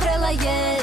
vrela je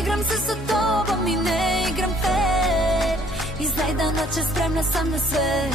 Igram se sa tobom i ne igram fair I znaj da noće spremna sam na sve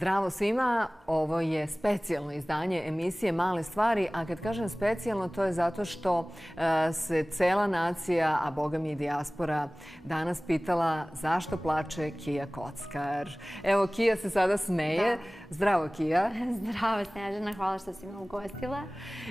Zdravo svima, ovo je specijalno izdanje emisije Male stvari, a kad kažem specijalno to je zato što e, se cela nacija, a boga mi i dijaspora, danas pitala zašto plače Kija Kockar. Evo, Kija se sada smeje. Da. Zdravo, Kija. Zdravo, Snežana, hvala što si me ugostila.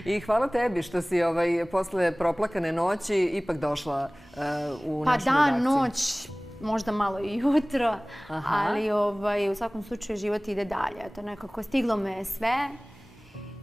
I hvala tebi što si ovaj, posle proplakane noći ipak došla uh, u pa našu dan, redakciju. noć, možda malo i jutro, Aha. ali ovaj, u svakom slučaju život ide dalje. Eto, nekako stiglo me sve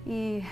i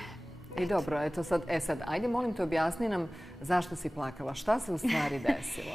I dobro, eto sad, e sad, ajde molim te objasni nam zašto si plakala. Šta se u stvari desilo?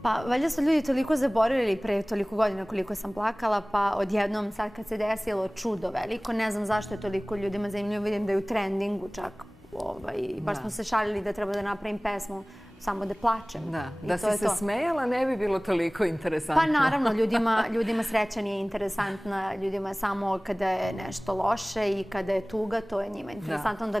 Pa, valjda su ljudi toliko zaboravili pre toliko godina koliko sam plakala, pa odjednom sad kad se desilo čudo veliko, ne znam zašto je toliko ljudima zanimljivo, vidim da je u trendingu čak. Ovaj, baš Da. smo se šalili da treba da napravim pesmu samo da plačem. Da, I da to si je se to. smejala ne bi bilo toliko interesantno. Pa naravno, ljudima, ljudima sreća nije interesantna, ljudima je samo kada je nešto loše i kada je tuga, to je njima interesantno da,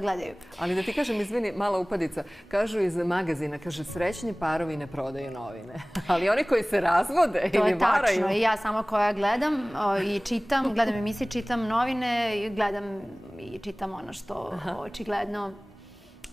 gledaju. Ali da ti kažem, izvini, mala upadica. Kažu iz magazina, kaže, srećni parovi ne prodaju novine. Ali oni koji se razvode To ili je varaju... tačno i ja sama koja gledam o, i čitam, gledam emisije, čitam novine gledam i čitam ono što očigledno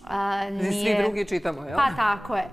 a, nije... Svi drugi čitamo, jel? Pa tako je.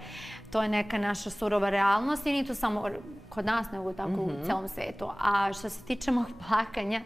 To je neka naša surova realnost i nije to samo kod nas, nego tako Mhm. u celom svetu. A što se tiče mog plakanja,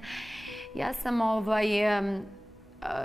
ja sam ovaj,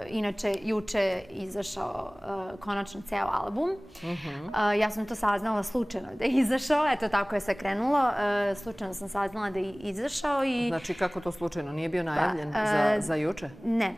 inače juče izašao e, konačno ceo album. Mhm. E, ja sam to saznala slučajno da je izašao, eto tako je sve krenulo. E, slučajno sam saznala da je izašao i... Znači, kako to slučajno? Nije bio najavljen Pa, za, e, za juče? Ne.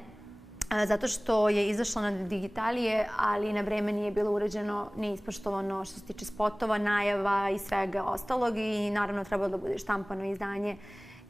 Zato što je izašlo na digitalije, ali na vreme nije bilo uređeno, nije ispoštovano što se tiče spotova, najava i svega ostalog i naravno trebalo da bude štampano izdanje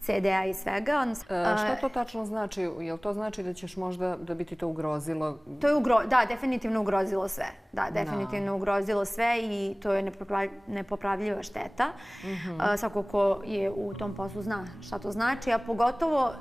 CD-a i svega. On, E, šta to tačno znači? Jel to znači da ćeš možda, da bi ti to ugrozilo? To je ugro... Da, definitivno ugrozilo sve. Da, definitivno ugrozilo sve i to je nepopra- nepopravljiva šteta. Mhm. A, svako ko je u tom poslu zna šta to znači, a pogotovo...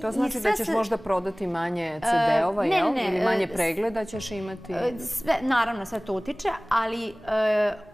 To znači da ćeš se- možda prodati manje CD-ova, ne, jel? ne, Ili manje e, s- pregleda ćeš imati? E, Sve, naravno, sve to utiče, ali e,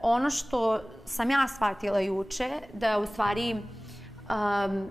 ono što sam ja shvatila juče, da u stvari um,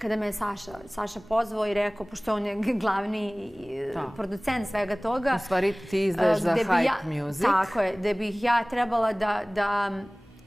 kada me je Saša, Saša pozvao i rekao, pošto on je glavni Da. producent svega toga. U stvari ti izdaješ e, za Hype ja, Music. Tako je, da bih ja trebala da, da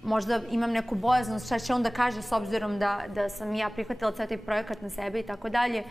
možda imam neku bojaznost šta će on da kaže s obzirom da, da sam ja prihvatila ceo taj projekat na sebe i tako dalje.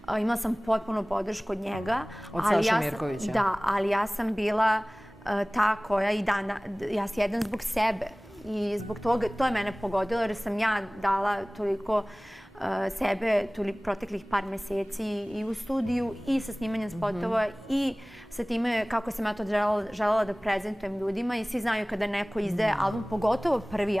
A, Imala sam potpunu podršku od njega. Od Saše ja Mirkovića. Da, ali ja sam bila e, ta koja i dana, ja sjedam zbog sebe i zbog toga, to je mene pogodilo jer sam ja dala toliko e, sebe toli, proteklih par meseci i u studiju i sa snimanjem spotova i sa time kako sam ja to želela, želela da prezentujem ljudima i svi znaju kada neko izdaje album, pogotovo prvi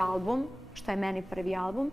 album, što je meni prvi album,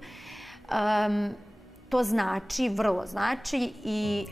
um, to znači, vrlo znači i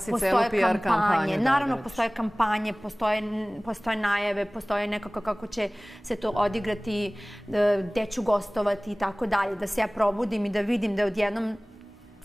si postoje PR kampanju da Naravno, odradiš. postoje kampanje, postoje, postoje najave, postoje nekako kako će se to odigrati, e, gde ću gostovati i tako dalje. Da se ja probudim i da vidim da je odjednom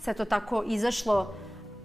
sve to tako izašlo,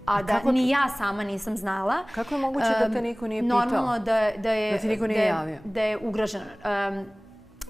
a, da kako ni ja sama nisam znala. Kako je moguće da te niko nije pitao? Normalno da, da je... Da ti niko nije da javio? Da je ugroženo. Um,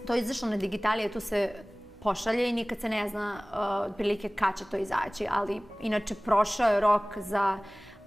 to je izašlo na digitalije, tu se pošalje i nikad se ne zna uh, otprilike kad će to izaći, ali inače prošao je rok za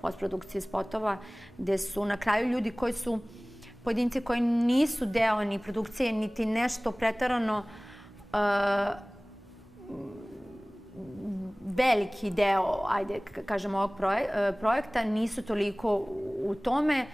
postprodukciju spotova gde su na kraju ljudi koji su pojedinci koji nisu deo ni produkcije niti nešto pretarano uh, veliki deo, ajde kažemo, ovog e, projekta nisu toliko u- tome.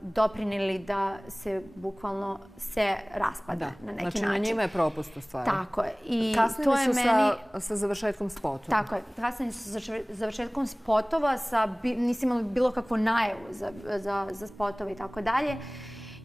doprinili da se bukvalno se raspada da. na neki znači, način. Znači na njima je propust u stvari. Tako je. I kasnili to je su meni... sa, sa završetkom spotova. Tako je. Kasnili su sa završetkom spotova, sa, nisi imali bilo kakvu najavu za, za, za spotove i tako dalje.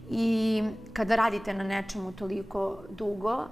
I kada radite na nečemu toliko dugo, uh,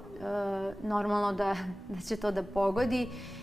normalno da, da će to da pogodi. Uh,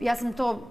ja sam to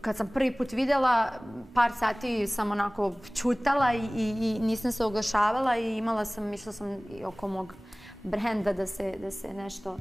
kad sam prvi put videla, par sati sam onako čutala i, i, i nisam se oglašavala i imala sam, mišla sam i oko mog brenda da se, da se nešto,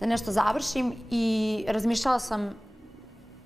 da nešto završim i razmišljala sam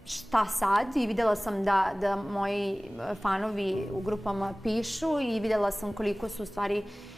šta sad i videla sam da, da moji fanovi u grupama pišu i videla sam koliko su u stvari uh,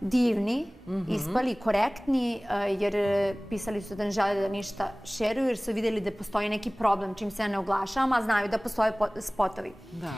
divni, mm -hmm. ispali, korektni, jer pisali su da ne žele da ništa šeruju, jer su videli da postoji neki problem čim se ja ne oglašavam, a znaju da postoje spotovi. Da.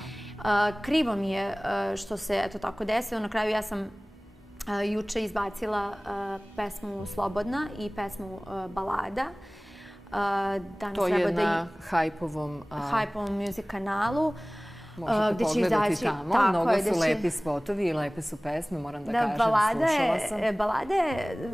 Krivo mi je uh, što se eto tako desilo. Na kraju ja sam juče izbacila pesmu Slobodna i pesmu Balada. Danas to je da na Hajpovom... Hajpovom music kanalu. Možete gde će izaći, tamo. Tako Mnogo je, su će... lepi spotovi i lepe su pesme, moram da, da kažem. Balade, Slušala sam. E, balade,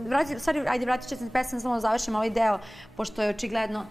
vrati, sorry, ajde, vratit ću se na pesmu, samo završim ovaj deo, pošto je očigledno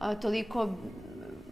uh, toliko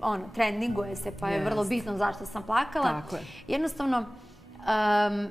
ono, trendinguje se, pa je vrlo bitno zašto sam plakala. Tako je. Jednostavno, um,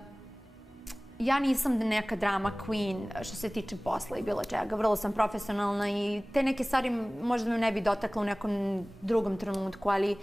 ja nisam neka drama queen što se tiče posla i bilo čega. Vrlo sam profesionalna i te neke stvari možda me ne bi dotakla u nekom drugom trenutku, ali uh,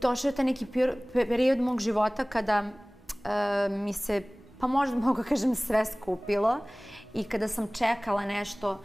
došao je taj neki period mog života kada mi se, pa možda mogu kažem, sve skupilo i kada sam čekala nešto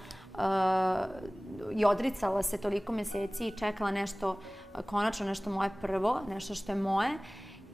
i odricala se toliko meseci i čekala nešto, konačno nešto moje prvo, nešto što je moje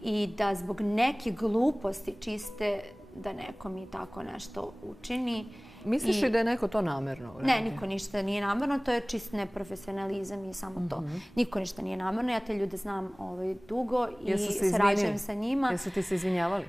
i da zbog neke gluposti čiste da neko mi tako nešto učini, Misliš li da je neko to namerno uradio? Ne, niko ništa nije namerno, to je čist neprofesionalizam i samo to. Mm -hmm. Niko ništa nije namerno, ja te ljude znam ovaj, dugo i sarađujem sa njima. Jesu ti se izvinjavali?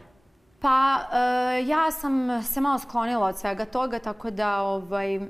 Pa, uh, ja sam se malo sklonila od svega toga, tako da ovaj, uh,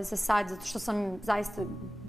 za sad, zato što sam zaista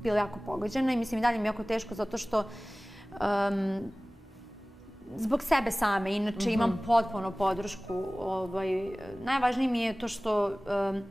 bila jako pogođena i mislim i dalje mi je jako teško zato što um, zbog sebe same. Inače, mm -hmm. imam potpuno podršku. Ovaj, najvažnije mi je to što, um,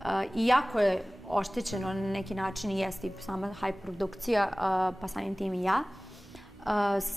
uh, iako je oštećeno na neki način i jeste i sama high produkcija, uh, pa samim tim i ja, uh,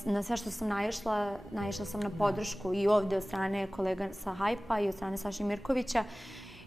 na sve što sam naišla, naišla sam na da. podršku i ovde od strane kolega sa Hype-a i od strane Saše Mirkovića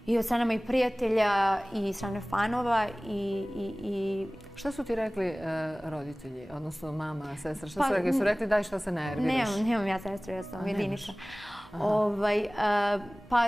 i od strane mojih prijatelja i strane fanova i, i, i Šta su ti rekli uh, roditelji, odnosno mama, sestra? Šta pa, su rekli? Su rekli daj što se nerviraš? Nemam, nemam ja sestru, ja sam jedinica. Ovaj, uh, pa,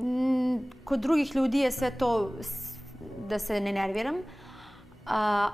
m, kod drugih ljudi je sve to da se ne nerviram, uh,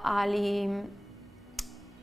ali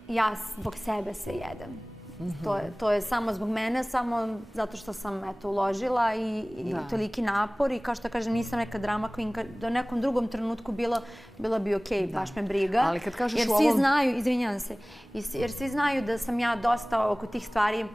ja zbog sebe se jedem. -hmm. To, je, to je samo zbog mene, samo zato što sam eto, uložila i, i da. toliki napor i kao što kažem, nisam neka drama queen. Do nekom drugom trenutku bilo, bilo bi okej, okay, da. baš me briga. Ali kad kažeš jer svi ovom... znaju, izvinjam se, jer svi znaju da sam ja dosta oko tih stvari uh,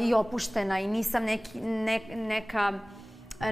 i opuštena i nisam neki, ne, neka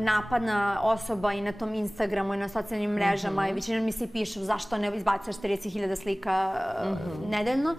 napadna osoba i na tom Instagramu i na socijalnim mrežama mm -hmm. i većinom mi se pišu zašto ne izbacaš 30.000 slika mm -hmm. nedeljno. Uh,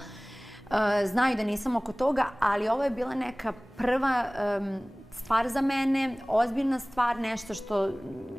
znaju da nisam oko toga, ali ovo je bila neka prva um, stvar za mene, ozbiljna stvar, nešto što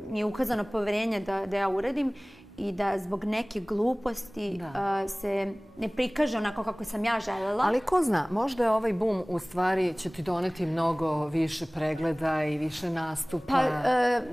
mi je ukazano poverenje da, da ja uradim i da zbog neke gluposti da. uh, se ne prikaže onako kako sam ja želela. Ali ko zna, možda je ovaj bum u stvari će ti doneti mnogo više pregleda i više nastupa. Pa, uh,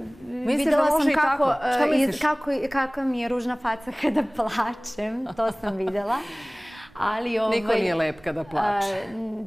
videla da sam kako, uh, kako, kako mi je ružna faca kada plačem, to sam videla. Ali, ovaj, Niko nije lep kada plače. A,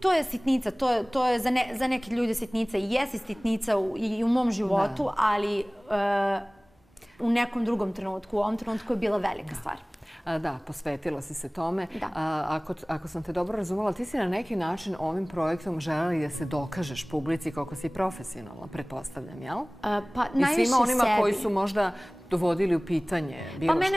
to je sitnica, to je, to je za, ne, za neke ljude sitnica i jesi sitnica u, i u mom životu, da. ali uh, u nekom drugom trenutku, u ovom trenutku je bila velika da. stvar. A, da, posvetila si se tome. Da. A, ako, ako sam te dobro razumela, ti si na neki način ovim projektom želeli da se dokažeš publici koliko si profesionalna, pretpostavljam, jel? A, pa I svima onima sebi. koji su možda dovodili u pitanje bilo Pa mene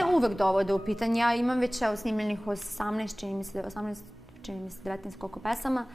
šta. uvek dovode u pitanje. Ja imam već snimljenih 18, čini mi se, 18, čini mi se 19 koliko pesama.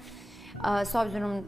Uh, s obzirom uh,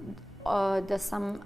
da sam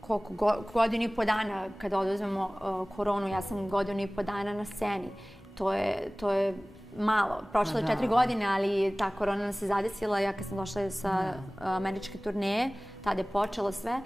koliko go, godinu i po dana, kada oduzmemo uh, koronu, ja sam godinu i po dana na sceni. To je, to je malo. Prošlo je Da. četiri godine, ali ta korona nas je zadesila. Ja kad sam došla sa američke turneje, tada je počelo sve.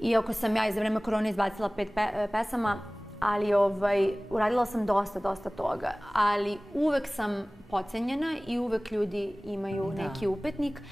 Iako sam ja iz vreme korone izbacila pet pe pesama, ali ovaj, uradila sam dosta, dosta toga. Ali uvek sam pocenjena i uvek ljudi imaju Da. neki upetnik.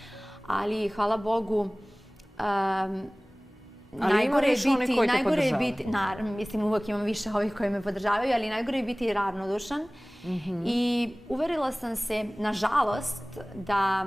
Ali, hvala Bogu, um, Ali najgore je biti, koji najgore je biti, naravno, mislim uvek imam više ovih koji me podržavaju, ali najgore je biti ravnodušan. Mhm. I uverila sam se, nažalost, da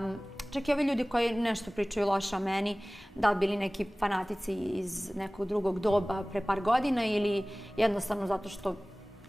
čak i ovi ljudi koji nešto pričaju loše o meni, da li bili neki fanatici iz nekog drugog doba pre par godina ili jednostavno zato što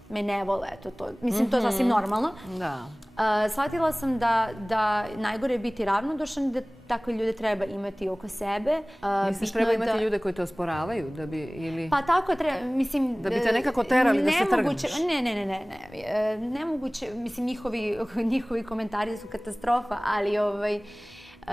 me ne vole, eto to. Mislim, to je Mhm. sasvim normalno. Da. Uh, shvatila sam da, da najgore je biti ravnodušan da takve ljude treba imati oko sebe. Uh, Misliš, treba imati da- ljude koji te osporavaju da bi, ili... Pa tako treba, mislim... Da bi te nekako terali da se trgneš. Ne, ne, ne, ne, ne. E, Nemoguće, mislim, njihovi, njihovi komentari su katastrofa, ali ovaj,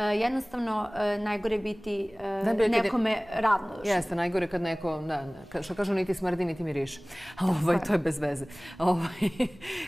jednostavno e, najgore biti e, Najbolje kad je- nekome ravnodušan. Jeste, najgore kad neko, da, da, što kažu, niti smrdi, niti miriše. Ovaj, to je bez veze. Ovaj,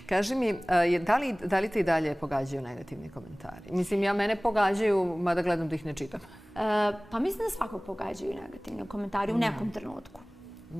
kaži mi, je- da li, da li te i dalje pogađaju negativni komentari? Mislim, ja mene pogađaju, mada gledam da ih ne čitam. E, pa mislim da svakog pogađaju negativni komentari u nekom trenutku.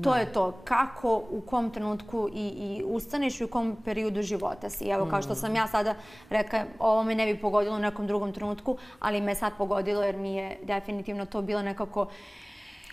To je to, kako, u kom trenutku i, i ustaneš i u kom periodu života si. Evo, kao što sam ja sada rekla, ovo me ne bi pogodilo u nekom drugom trenutku, ali me sad pogodilo jer mi je definitivno to bilo nekako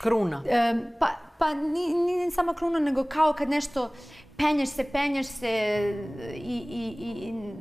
Kruna. E, pa, pa ni, ni samo kruna, nego kao kad nešto penješ se, penješ se i, i, i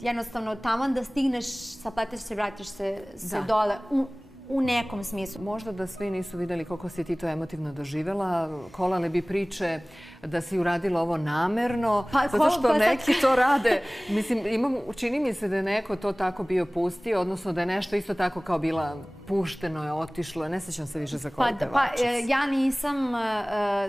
jednostavno taman da stigneš, sapleteš se, vratiš se, se Da. dole u, u nekom smislu. Možda da svi nisu videli koliko si ti to emotivno doživjela, kolale bi priče da si uradila ovo namerno, Pa, zato što pa sad- neki to rade. Mislim, imam, čini mi se da je neko to tako bio pustio, odnosno da je nešto isto tako kao bila pušteno je, otišlo je, ne sećam se više za Pa, koju pa pevačicu. e, ja nisam e,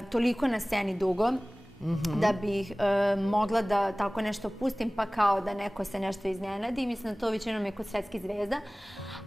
toliko na sceni dugo Mhm. da bih e, mogla da tako nešto pustim, pa kao da neko se nešto iznenadi. Mislim da to većinom je kod svetskih zvezda,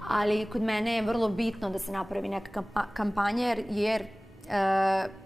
ali kod mene je vrlo bitno da se napravi neka kampa- kampanja, jer, jer e,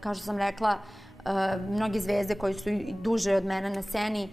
kao što sam rekla, e, mnogi zvezde koji su duže od mene na sceni e,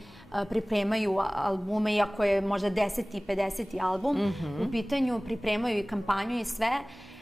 pripremaju albume, iako je možda 10. i 50. album Mhm. u pitanju, pripremaju i kampanju i sve.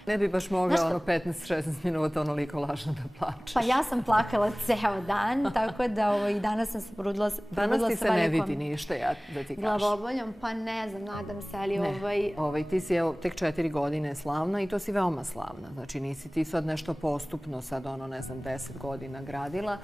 Ne bi baš mogla ono 15-16 minuta onoliko lažno da plačeš. Pa ja sam plakala ceo dan, tako da ovo, i danas sam se probudila, Danas probudila ti sa se ne velikom vidi ništa, ja da ti kažem. glavoboljom. Pa ne znam, nadam se, ali ovaj... Ovaj, ti si evo, tek četiri godine slavna i to si veoma slavna. Znači nisi ti sad nešto postupno, sad ono, ne znam, deset godina gradila.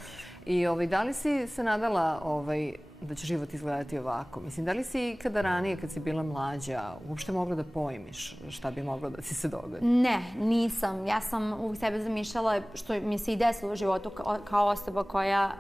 I ovaj, da li si se nadala ovaj, da će život izgledati ovako? Mislim, da li si ikada ranije, kad si bila mlađa, uopšte mogla da pojmiš šta bi moglo da ti se dogodi? Ne, nisam. Ja sam uvijek sebe zamišljala, što mi se i desilo u životu kao, osoba koja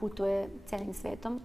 putuje celim svetom.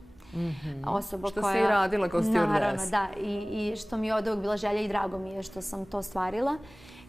Osoba Mhm. Što si koja, i radila kao stewardess. Naravno, da. I, I što mi je od uvijek bila želja i drago mi je što sam to stvarila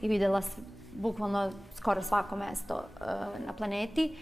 i videla bukvalno skoro svako mesto a, na planeti.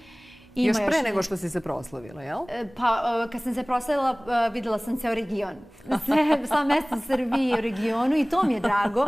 Ima Još pre ne- nego što si se proslavila, jel? E, Pa, e, kad sam se proslavila, e, videla sam ceo region. Sve, sva mesta u Srbiji i regionu i to mi je drago.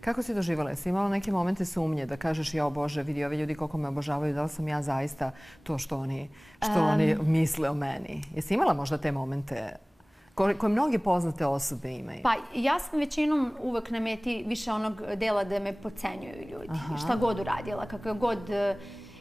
Kako si doživjela? Jesi imala neke momente sumnje da kažeš ja, Bože, vidi ovi ljudi koliko me obožavaju, da li sam ja zaista to što oni, što oni misle o meni? Jesi imala možda te momente koje, koje mnoge poznate osobe imaju? Pa ja sam većinom uvek na meti više onog dela da me pocenjuju ljudi. Šta god uradila, kakav god... e,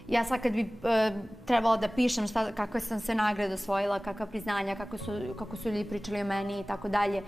Ja sad kad bi e, trebala da pišem šta, kakve sam se nagrade osvojila, kakva priznanja, kako su, kako su ljudi pričali o meni i tako dalje.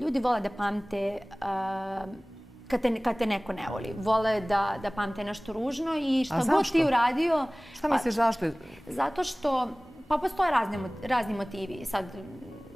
ljudi vole da pamte em, kad te, kad te neko ne voli. Vole da, da pamte nešto ružno i šta god ti uradio... Šta pa- misliš zašto? Zato što, pa postoje razni, razni motivi. Sad,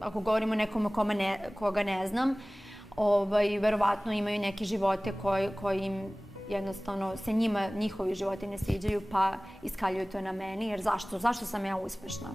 ako govorimo o nekom kome ne, koga ne znam, ovaj, verovatno imaju neke živote koji, koji im jednostavno se njima, njihovi životi ne sviđaju, pa iskaljuju to na meni, jer zašto? Zašto sam ja uspešna?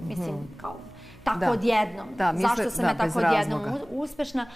Mislim, kao, tako Da. odjednom. Da, misle- zašto sam da, ja tako odjednom razloga. uspešna?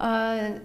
E,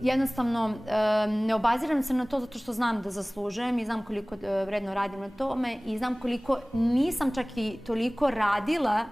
jednostavno e, ne obaziram se na to zato što znam da zaslužujem i znam koliko e, vredno radim na tome i znam koliko nisam čak i toliko radila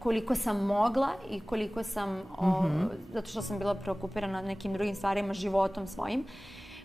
koliko sam mogla i koliko sam, o, zato što sam bila preokupirana nekim drugim stvarima, životom svojim,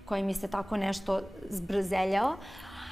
koji mi se tako nešto zbrzeljao.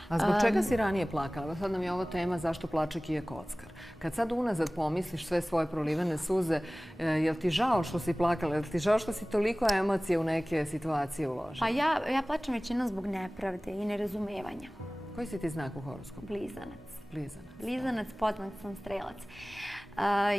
A zbog čega si ranije plakala? Sad nam je ovo tema zašto plače Kije Kockar. Kad sad unazad pomisliš sve svoje prolivene suze, e, je li ti žao što si plakala? Je li ti žao što si toliko emocije u neke situacije uložila? Pa ja, ja plačem većinom zbog nepravde i nerazumevanja. Koji si ti znak u horoskopu? Blizanac. Blizanac. Blizanac, poznat sam strelac. Uh,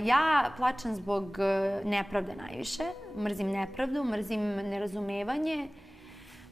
ja plačem zbog uh, nepravde najviše. Mrzim nepravdu, mrzim nerazumevanje.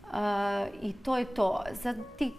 Uh, I to je to. Sad ti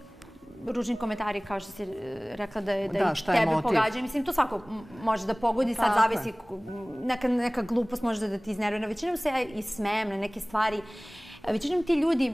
ružni komentari kao što si rekla da je da, da šta tebe pogađaju. Mislim, to svako može da pogodi, sad zavisi, neka, neka glupost može da ti iznervira. Većinom se ja i smejem na neke stvari. Većinom ti ljudi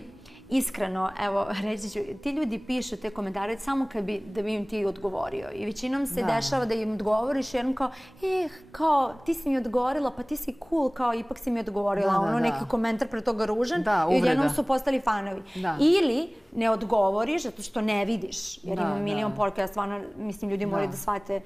iskreno, evo, reći ću, ti ljudi pišu te komentare samo kad bi, da bi im ti odgovorio. I većinom se da. dešava da im odgovoriš jednom kao, eh, kao, ti si mi odgovorila, pa ti si cool, kao, ipak si mi odgovorila. Da, da, ono, da. neki komentar pre toga ružan. Da, I odjednom su postali fanovi. Da. Ili ne odgovoriš zato što ne vidiš. Jer da, ima milion da. poruka, ja stvarno, mislim, ljudi moraju da, da shvate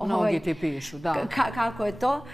Mnogi ovaj, ti pišu, da. Ka kako je to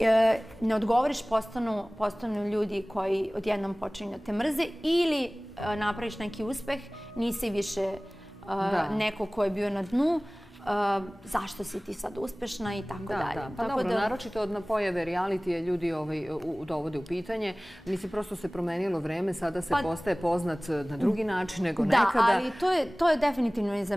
e, ne odgovoriš, postanu, postanu ljudi koji odjednom počinju da te mrze ili napraviš neki uspeh, nisi više e, da. neko ko je bio na dnu, uh, zašto si ti sad uspešna i tako da, dalje. Da, pa tako dobro, da... naročito od pojave realitije ljudi ovaj, u, dovode u pitanje. Mislim, prosto se promenilo vreme, sada se pa, postaje poznat na drugi način nego da, nekada. Da, ali to je, to je definitivno i za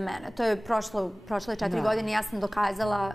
mene. To je prošlo, prošle četiri da. godine. Ja sam dokazala,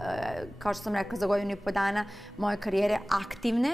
kao što sam rekla, za godinu i po dana moje karijere aktivne.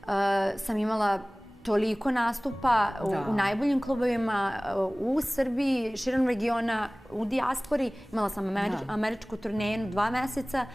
Uh, sam imala toliko nastupa u, da. u najboljim klubovima u Srbiji, širom regiona, u dijaspori. Imala sam američ, da. američku turneju dva meseca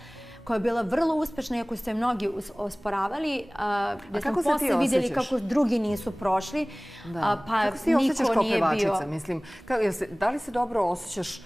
koja je bila vrlo uspešna, iako su je mnogi osporavali. A, gde smo posle videli kako drugi nisu prošli. Da. pa kako se ti osjećaš kao pevačica? Bio... Mislim, kako, se, da li se dobro osjećaš uh,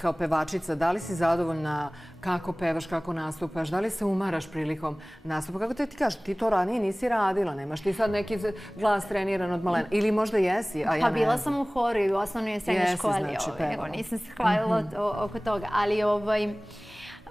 kao pevačica? Da li si zadovoljna kako pevaš, kako nastupaš, da li se umaraš prilikom nastupa? Kako te ti kažeš, ti to ranije nisi radila, nemaš ti sad neki glas treniran od malena. Ili možda jesi, a ja Pa bila sam u horu i u osnovnoj i srednjoj školi. Znači, ovaj, evo, nisam se hvalila mm -hmm. oko toga, ali ovaj...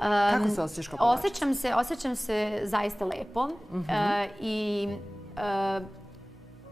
Kako se osjećaš pevačica? Osjećam se, osjećam se zaista lepo -hmm. uh, i uh,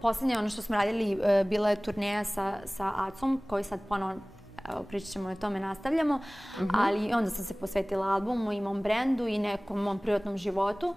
poslednje ono što smo radili uh, bila je turneja sa, sa Acom koji sad ponovno evo, pričat ćemo o tome, nastavljamo. Uh mhm. -huh. Ali onda sam se posvetila albumu i mom brendu i nekom mom privatnom životu.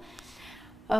Uh,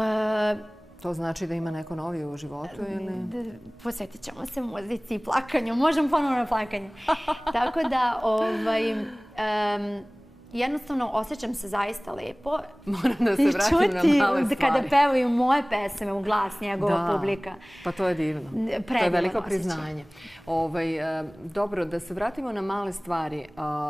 to znači da ima neko novi u životu ili? Posvetit ćemo se muzici i plakanju. Možemo ponovno na plakanje. Tako da, ovaj, um, jednostavno osjećam se zaista lepo. Moram da se vratim čuti na male stvari. kada pevaju moje pesme u glas njegova da, publika. Pa to je divno. Predivno to je veliko priznanje. Ovaj, e, dobro, da se vratimo na male stvari.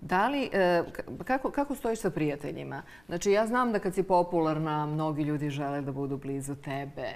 Da li, e, kako, kako stojiš sa prijateljima? Znači, ja znam da kad si popularna, mnogi ljudi žele da budu blizu tebe.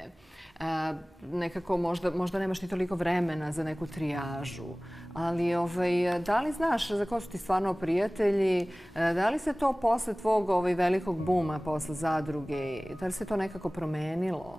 Nekako možda, možda nemaš ni toliko vremena za neku trijažu. Ali ovaj, da li znaš za ko su ti stvarno prijatelji? Da li se to posle tvog ovaj, velikog buma, posle zadruge, da li se to nekako promenilo?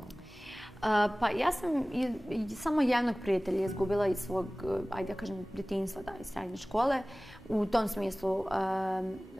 pa ja sam samo jednog prijatelja izgubila iz svog, ajde da kažem, detinjstva, da, iz srednje škole. U tom smislu,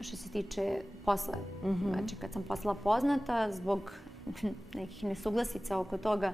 što se tiče posle, mm -hmm. znači kad sam postala poznata, zbog nekih nesuglasica oko toga,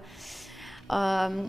um,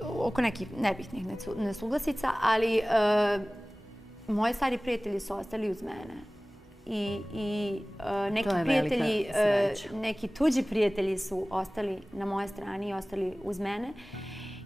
oko nekih nebitnih nesuglasica, ali uh, moji stari prijatelji su ostali uz mene. I, i uh, neki prijatelji, uh, neki tuđi prijatelji su ostali na moje strani i ostali uz mene.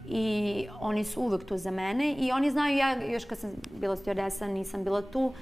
I oni su uvek tu za mene i oni znaju, ja još kad sam bila stjordesa nisam bila tu,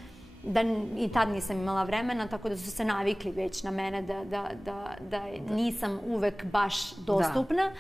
da i tad nisam imala vremena, tako da su se navikli već na mene da, da, da, da nisam uvek baš dostupna. Da.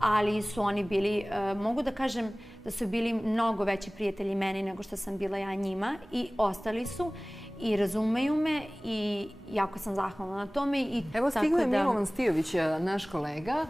Ali su oni bili, uh, mogu da kažem da su bili mnogo veći prijatelji meni nego što sam bila ja njima i ostali su i razumeju me i jako sam zahvalna na tome. I Evo stigao je da... Milovan Stijović, e, naš kolega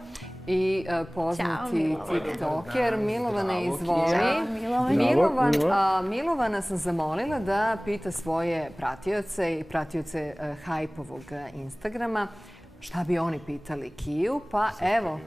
i uh, poznati tiktoker. Milovane, izvoli. Milovan. A, Milovana sam zamolila da pita svoje pratioce i pratioce uh, Hajpovog Instagrama Šta bi oni pitali? Kiju? Pa evo,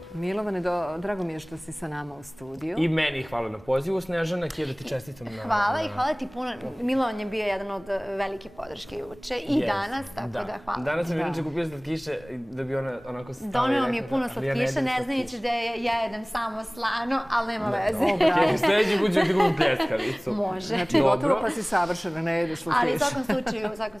Milovane, do, drago mi je što si sa nama u studiju. I meni hvala na pozivu, Snežana, Kija, da ti čestitam na... Hvala i hvala ti puno. Milovan je bio jedan od e, velike podrške juče i Jest, danas, tako da, hvala. Danas sam Da. inače kupio slatkiše da bi ona onako stala. i Doneo mi je puno da- ali ja ne slatkiša, ne znajući slatkiše. da je, ja jedem samo slano, ali nema veze. O, bravo. Čekaj, sledeći put ću ti kupim pljeskavicu. Može. Znači, Dobro. gotovo pa si savršena, ne jedeš Ali u slatkiše. svakom slučaju, u svakom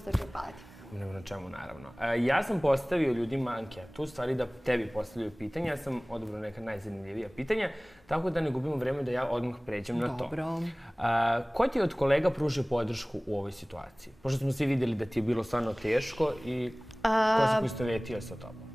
slučaju hvala ti. Nema na čemu, naravno. E, ja sam postavio ljudima anketu, u stvari da tebi postavljaju pitanja. Ja sam odabrao neka najzanimljivija pitanja, tako da ne gubimo vreme da ja odmah pređem na to. Dobro. A, ko ti od kolega pružio podršku u ovoj situaciji? Pošto smo svi videli da ti je bilo stvarno teško i ko se poistovetio sa tobom?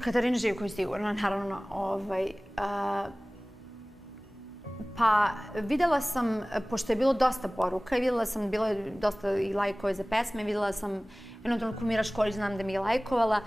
Katarina Živković sigurno, naravno. Ovaj, a, pa videla sam, pošto je bilo dosta poruka i videla sam, bilo je dosta i lajkove za pesme, videla sam jednom trenutku Mira Školić, znam da mi je lajkovala.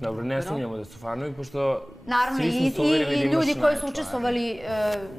Dobro, ne sumnjamo da su fanovi, pošto Naravno, svi i, smo i, uverili da i ljudi koji su učestvovali, e,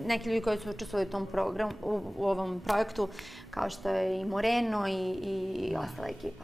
neki ljudi koji su učestvovali u tom programu, u, u ovom projektu, kao što je i Moreno i, i ostala ekipa.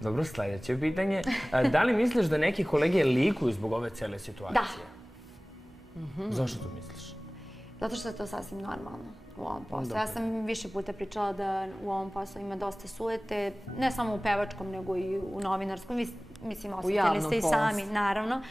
Dobro, sledeće pitanje. A, Da li misliš da neki kolege likuju zbog ove cele situacije? Da. Zašto to misliš? Zato što je to sasvim normalno u ovom poslu. Ja sam više puta pričala da u ovom poslu ima dosta sujete, ne samo u pevačkom, nego i u novinarskom. Vi, mislim, osetili ste i sami, naravno.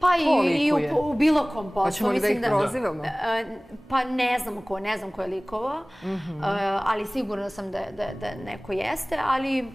Pa i, i u, u bilo kom poslu. Hoćemo li da ih prozivamo? E, Pa ne znam ko, ne znam ko je likovao, Mhm. e, ali sigurno sam da, da, da neko jeste, ali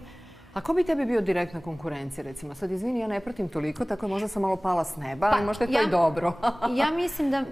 A ko bi tebi bio direktna konkurencija, recimo? Sad, izvini, ja ne pratim toliko, tako je možda sam malo pala s neba, ali Pa, možda je to ja- i dobro. ja mislim da...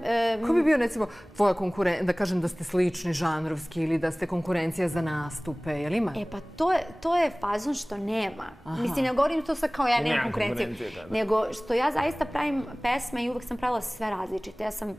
Ko bi bio, recimo, tvoja konkurencija, da kažem da ste slični žanrovski ili da ste konkurencija za nastupe, jel ima? E pa to je, to je fazon što nema. Mislim, ne govorim to sad kao ja nemam konkurencije, da, da. nego što ja zaista pravim pesme i uvek sam pravila sve različite. Ja sam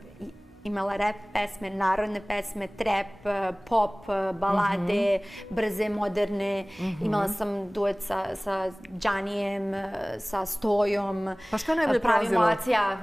imala rap pesme, narodne pesme, trap, eh, pop, eh, balade, Mhm. brze, moderne. Imala sam duet sa, sa Đanijem, eh, sa Stojom. Pa šta je najbolje Pravimo prolazilo? Acija.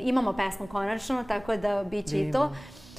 Imamo pesmu konačno, tako da bit će i to. Divno.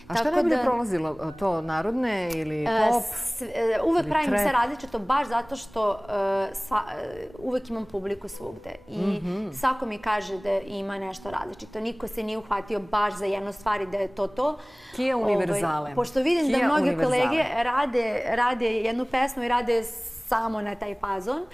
A šta najbolje da- prolazilo? To narodne ili E, pop? s- e, uvek ili pravim sve različito, baš zato što e, sva, e, uvek imam publiku svugde. I Mhm. svako mi kaže da ima nešto različito. Niko se nije uhvatio baš za jednu stvar i da je to to. Kija univerzale. Ovaj, pošto vidim Kija da univerzale. kolege rade, rade jednu pesmu i rade samo na taj fazon.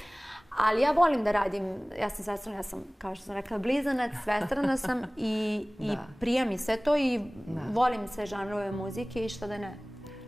Ali ja volim da radim, ja sam svestrana, ja sam, kao što sam rekla, blizanac, svestrana sam i, i Da. prija mi sve to i volim sve žanrove muzike i što da ne.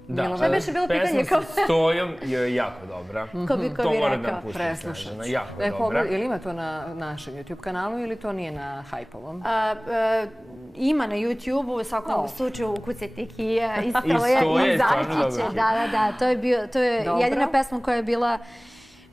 Da, Milana. Šta beše bilo pesma pitanje, sa kao? Stojom je jako dobra. Ko bi, ko To bi da rekao. nam pusti Preslušat ću. jako je dobra. ili ima to na našem YouTube kanalu ili to nije na Hypovom? A, e, ima na YouTube-u, u svakom O. slučaju ukucajte Kija i I stoje Stoje je i će. dobro. Da, da, da, to je, bio, to je Dobro. jedina pesma koja je bila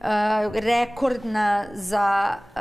e, rekordna za e,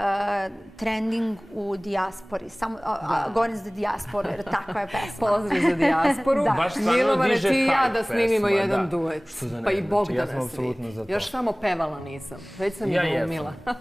trending u dijaspori. Samo, a, Da. govorim za dijasporu, jer takva je pesma. Pozdrav za dijasporu. Da. Baš Milovane, ti i ja da snimimo pesma, jedan da. duet. Što za Pa i ne, Bog znači, da ja nas apsolutno vidi. za to. Još samo pevala nisam. Već sam Ja i jesam. glumila.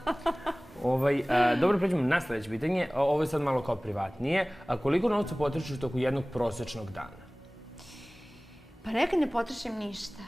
Ovaj, a, dobro, pređemo na sledeće pitanje. Ovo je sad malo kao privatnije. A koliko novca potrošiš toku jednog prosečnog dana? Pa nekad ne potrošim ništa.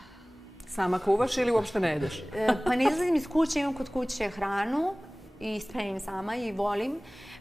Sama kuvaš ili uopšte ne jedeš? E, pa ne izlazim iz kuće, imam kod kuće hranu i spremim sama i volim.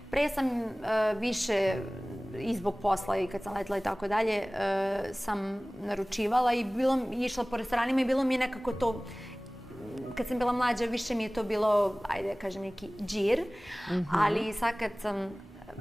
Pre sam e, više i zbog posla i kad sam letela i tako dalje, e, sam naručivala i bilo, išla po restoranima i bilo mi je nekako to kad sam bila mlađa, više mi je to bilo, ajde da kažem, neki džir, ali sad kad sam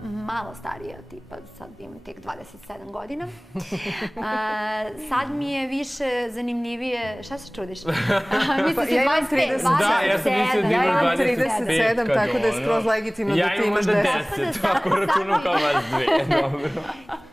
malo starija, tipa sad imam tek 27 godina. A, sad mi je više zanimljivije, šta se čudiš? Mislim Pa se ja imam 25, 30. Da, ja sam mislio da Ja imam 27, 37, tako da je skroz legitimno da ja ti imam imaš možda 10. 10, ako računam kao vas dve. Dobro.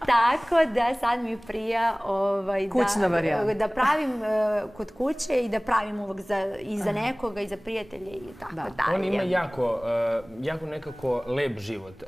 Tako da sad mi prija ovaj, Kućna da, da pravim e, kod kuće i da pravim uvek za, i za nekoga i za prijatelje i tako Da. dalje. On ima jako, uh, jako nekako lep život.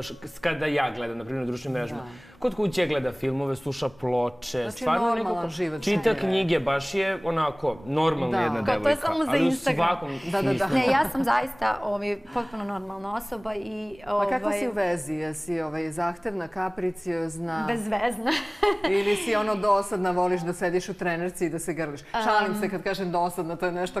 Kada ja gledam, na primjer, na društvenim mrežama, kod kuće gleda filmove, sluša ploče, Znači, stvarno nekako život čita živi. knjige, baš je onako normalna Da. jedna Kao to je devojka. samo za ali u Instagram. svakom Da, da, da. Ne, ja sam zaista ovaj, potpuno normalna osoba i... Pa Ovaj, kako si u vezi? Jesi ovaj, zahtevna, kapriciozna? Bezvezna. Ili si ono dosadna, voliš da sediš u trenerci i da se grliš? Šalim se kad kažem dosadna, to je nešto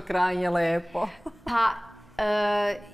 krajnje lepo. pa,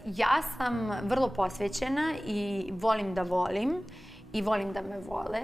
ja sam vrlo posvećena i volim da volim i volim da me vole.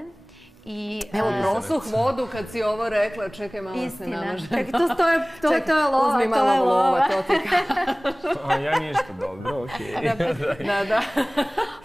I, Evo, prosuh vodu kad si ovo rekla, čekaj malo se Istina. namaže. Čekaj, to, to, je, to, Čekaj, to je lova, uzmi to malo je lova, lova. to ti A ja ništa, dobro, okej. Da, da.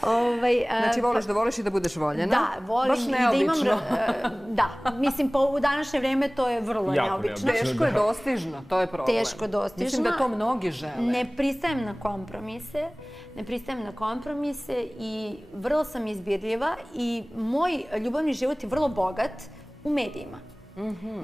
Ovaj, e, Znači, voliš da voliš i da budeš voljena? Da, volim Baš i da imam... neobično. e, Da, mislim, po, u današnje vreme to je vrlo Jako neobično. neobično. Teško je dostižno, to je problem. Teško dostižno. Mislim da to mnogi žele. Ne pristajem na kompromise, ne pristajem na kompromise i vrlo sam izbirljiva i moj ljubavni život je vrlo bogat u medijima.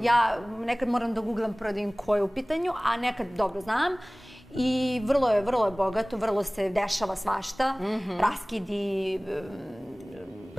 Ja nekad moram da googlam prvo da vidim ko je u pitanju, a nekad dobro znam. I vrlo je, vrlo je bogato, vrlo se dešava svašta, raskidi,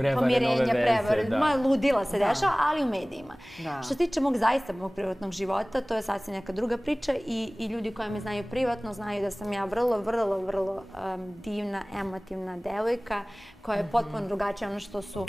Prevare, pomirenja, veze, prevare, da. ma ludila se dešava, ali u medijima. Da. Što se tiče mog zaista mog privatnog života, to je sasvim neka druga priča i, i ljudi koji me znaju privatno znaju da sam ja vrlo, vrlo, vrlo um, divna, emotivna devojka koja je potpuno drugačija ono što su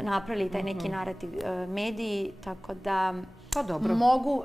napravili taj neki narativ uh, mediji, tako da Pa dobro. mogu, uh,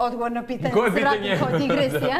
odgovor na pitanje, Koje se vratim pitanje? kao digresija.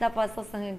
da, poslala sam uh,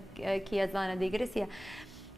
Kija zvana digresija.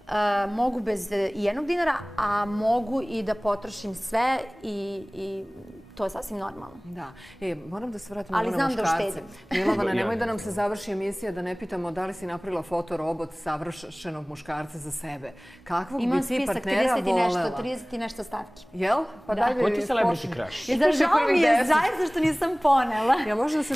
Uh, mogu bez jednog dinara, a mogu i da potrošim sve i, i to je sasvim normalno. Da. E, moram da se vratim Ali na znam da muškarce. uštedim. Milovana, nemoj da nam se završi emisija da ne pitamo da li si napravila fotorobot savršenog muškarca za sebe. Kakvog Imam bi ti spisak partnera 30 i nešto, volela? 30 i nešto stavki. Jel? Pa Da. daj da Ko ti mi celebrity crush? I da žao mi prvih je zaista što nisam ponela. Ja možda da se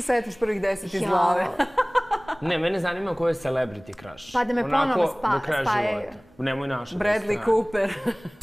setiš prvih deset iz Jao. glave. Ne, mene zanima ko je celebrity crush. Pa da me Onako, ponovo spa- do kraja spajaju. života. Nemoj naša. Bradley da Cooper.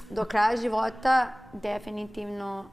Do kraja života definitivno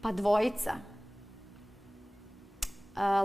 pa dvojica.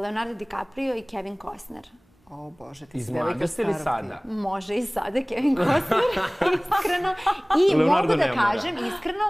Leonardo DiCaprio i Kevin Costner. O Bože, ti si velika ili starosti. sada? Može i sada Kevin Costner, iskreno. I Leonardo mogu da ne mora. kažem, iskreno,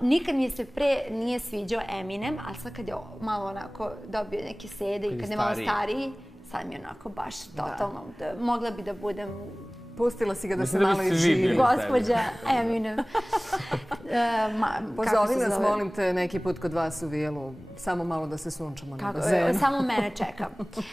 nikad mi se pre nije sviđao Eminem, ali sad kad je malo onako dobio neke sede i Kad je malo stariji. sad mi je onako baš totalno, da, mogla bi da budem Pustila si ga da se da malo izživi. gospođa Eminem. E, ma, Pozovi nas, zove? molim te, neki put kod vas u vilu. Samo malo da se sunčamo na bazenu. samo mene čeka.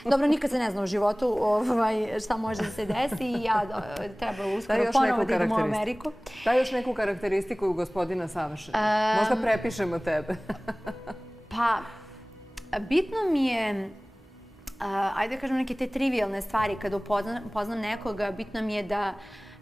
Dobro, nikad se ne zna u životu ovaj, šta može da se desi i ja e, treba uskoro ponovo da idem u. Ameriku. Daj još neku karakteristiku gospodina. Em, Možda prepišemo tebe. Pa, bitno mi je, a, ajde da kažem neke te trivialne stvari, kada upoznam, upoznam nekoga, bitno mi je da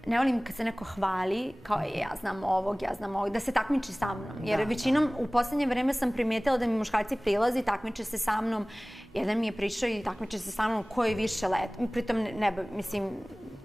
ne volim kad se neko hvali, kao "E, ja znam ovog, ja znam ovog, da se takmiči sa mnom. Jer Da, većinom u poslednje vreme sam primetila da mi muškarci prilazi, takmiče se sa mnom. Jedan mi je prišao i takmiče se sa mnom ko je više let. Pritom, ne, ne, mislim,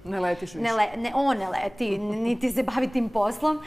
Ne letiš više. ne, le, ne, on ne leti, niti se bavi tim poslom,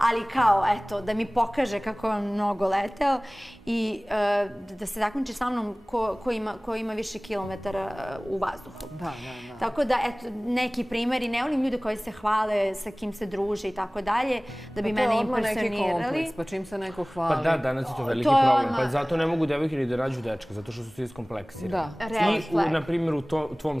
ali kao, eto, da mi pokaže kako je on mnogo leteo i e, da se takmiči sa mnom ko, ko, ima, ko ima više kilometara e, u vazduhu. Da, da, da. Tako da, eto, neki primjeri, ne volim ljude koji se hvale, sa kim se druže i tako dalje, da bi Pa to je mene odmah neki impresionirali. kompleks, pa čim se neko hvali. Pa da, danas je to veliki To je problem. odmah- Pa zato ne mogu devojke ni da rađu dečka, zato što su svi iskompleksirani. Da. I, u, na primjer, u, to, u tvom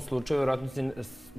slučaju, vjerojatno se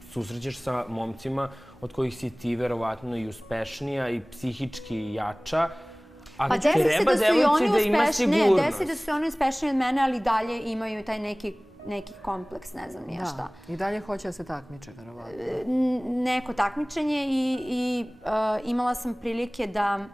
susrećeš sa momcima od kojih si ti verovatno i uspešnija i psihički jača. Ali Pa desi se treba da su i oni da ima uspešni, ne, sigurnost. desi da su oni uspešniji od mene, ali dalje imaju taj neki, neki kompleks, ne znam nija šta. Da. I dalje hoće da se takmiče, verovatno. n- neko takmičenje i, i uh, imala sam prilike da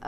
uh,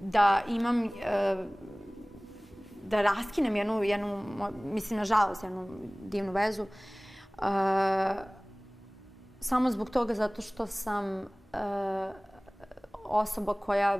da imam uh, da raskinem jednu, jednu, mislim nažalost, jednu divnu vezu uh, samo zbog toga zato što sam uh, osoba koja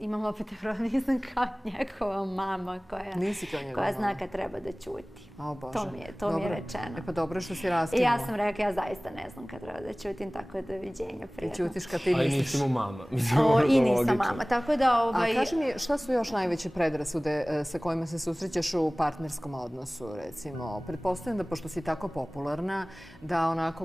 imam opet nisam kao njegova mama koja, Nisi kao njegova koja zna kad treba da ćuti. O Bože. To mi je, to mi je Dobro. rečeno. E pa dobro što si I raskinula. ja sam rekla, ja zaista ne znam kad treba da ćutim, tako da doviđenja, prijatno. ćutiš kad ti Ali misliš. nisi mu mama. Mislim, O, I nisam mama, tako da ovaj... A kaži mi, šta su još najveće predrasude e, sa kojima se susrećeš u partnerskom odnosu, recimo? Pretpostavljam da, pošto si tako popularna, da onako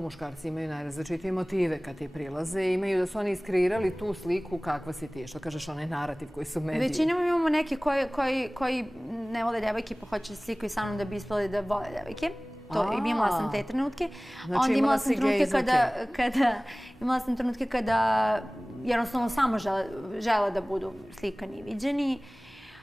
muškarci imaju najrazličitije motive kad ti prilaze i imaju da su oni iskreirali tu sliku kakva si ti, što kažeš, onaj narativ koji su mediji. Većinom imamo neke koji, koji, koji ne vole devojke pa hoće da slikaju sa mnom da bi ispali da vole devojke. To, A. imala sam te trenutke. Znači, Onda imala sam trenutke kada, kada, imala sam trenutke kada jednostavno samo žele, žele da budu slikani i viđeni.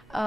Uh,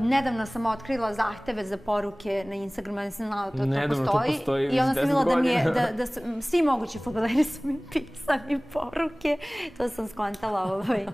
nedavno sam otkrila zahteve za poruke na Instagramu, ja nisam znala da to, Nedavno to to postoji. postoji I onda sam videla da mi je, 10 da, da su, svi mogući futboleri su mi pisali poruke. To sam skontala ovaj.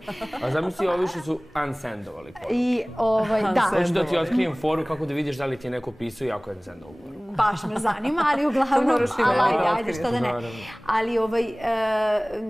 A zamisli ovi što su unsendovali poruke. I ovaj, da, Hoću da ti otkrijem foru kako da vidiš da li ti je neko pisao i ako je unsendovao poruku. Baš me zanima, ali uglavnom, ali meni ajde, da ajde, što da ne. Ali ovaj, e,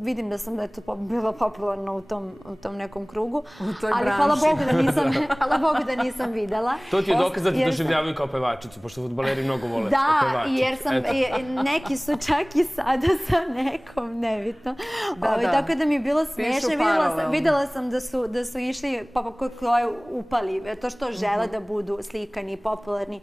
vidim da sam da je to pop- bila popularna u tom, u tom nekom krugu. U toj ali branši. hvala Bogu da nisam, hvala Bogu da nisam videla. To ti je dokaz da sam- doživljavaju kao pevačicu, pošto futboleri mnogo vole Da, pevačicu. jer sam, Eto. je, neki su čak i sada sa nekom, nebitno. Da, Ovaj, da. Tako da mi je bilo smiješno. Videla sam, videla sam da su, da su išli, pa pa koje upali, to što žele da budu slikani, popularni.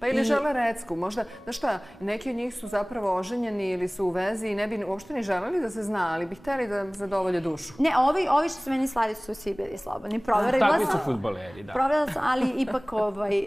Pa ili I- žele recku, možda, znaš šta, neki od njih su zapravo oženjeni ili su u vezi i ne bi uopšte ni želeli da se zna, ali bi hteli da zadovolje dušu. Ne, ovi, ovi što su meni slali su svi bili slobodni. Proverila Takvi su sam, futboleri, da. Proverila sam, ali ipak, ovaj, e,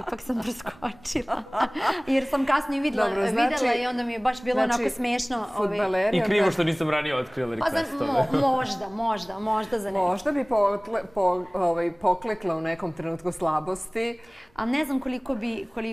ipak sam preskočila. Jer sam kasnije videla, Dobro, znači- videla i onda mi je baš bilo znači, onako smešno. Ovaj, Futbaleri, I krivo što nisam ranije otkrila pa requestove. mo, možda, možda, možda za nešto. Možda bi potle, po, ovaj, poklekla u nekom trenutku slabosti. Ali ne znam koliko bi, koliko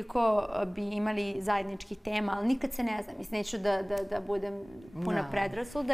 bi imali zajedničkih tema, ali nikad se ne znam. Mislim, neću da, da, da budem puna Da. predrasuda,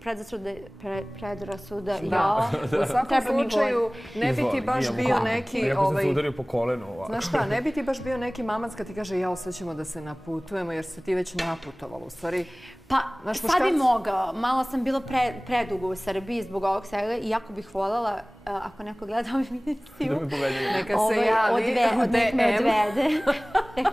predrasuda, pre, predrasuda, Da. jao. U svakom slučaju, ne bi ti Izvoli, baš imamo bio neki... Iako sam Ovaj, se udario po kolenu ovako. Znaš šta, ne bi ti baš bio neki mamac kad ti kaže jao, sad ćemo da se naputujemo jer se ti već naputovala. U stvari, Pa, Znaš, sad bi muškarci- mogao. Malo sam bila pre, predugo u Srbiji zbog ovog svega i jako bih voljela, uh, ako neko gleda ovu Da emisiju, me povede. neka se ovaj, javi odve, od, nek me odvede. nek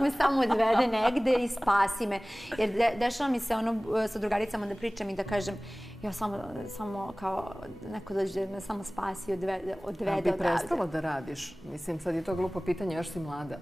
me samo odvede negde i spasi me. Jer de, dešava mi se ono uh, sa drugaricama da pričam i da kažem ja samo, samo kao neko dođe da me samo spasi i odvede, odvede A bi odavde. prestala da radiš? Mislim, sad je to glupo pitanje, još si mlada.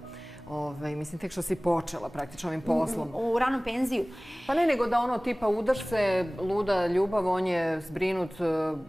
Ove, mislim, tek što si počela praktično ovim poslom. U ranu penziju. Pa ne, nego da ono tipa udaš se, luda ljubav, on je zbrinut, e,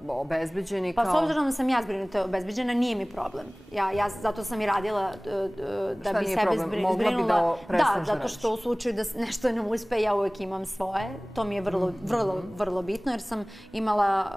obezbeđen i Pa kao... s obzirom da sam ja zbrinuta obezbeđena, nije mi problem. Ja, ja zato sam i radila e, e, da Šta bi sebe problem? zbri- Mogla bi da zbrinula. prestaneš da zato što u slučaju da nešto ne uspe, ja uvek imam svoje. To mi je vrlo, Mhm. vrlo, vrlo bitno jer sam imala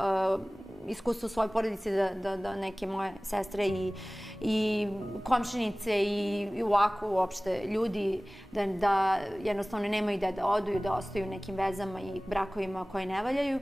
e, iskustvo u svojoj porodici da, da, da neke moje sestre i, i komšinice i, i ovako uopšte ljudi da, da jednostavno nemaju gde da odu da ostaju u nekim vezama i brakovima koje ne valjaju.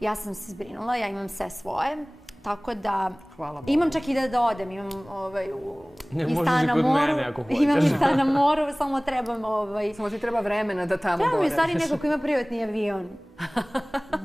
Ja sam se zbrinula, ja imam sve svoje. Tako da Hvala Bogu. imam čak i da, da odem, imam ovaj, u, Ne, i stan na moru, mene ako hoćeš. imam i stan na moru, samo trebam ovaj, Samo ti treba vremena da tamo Treba mi stvari neko ko ima privatni avion.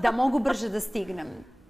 Da mogu brže da stignem.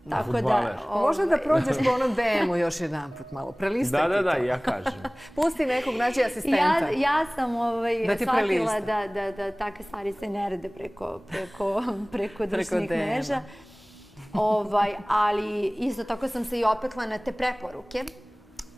Tako da... Fudbaler. Možda da ovaj, prođeš po onom DM-u još jedan put malo. Prelistaj Da, da, da, ja kažem. Pusti nekog, nađi asistenta. Ja, ja sam ovaj, Da ti shvatila da, da, da takve stvari se ne rade preko, preko, preko društvenih mreža. Ovaj, ali isto tako sam se i opekla na te preporuke.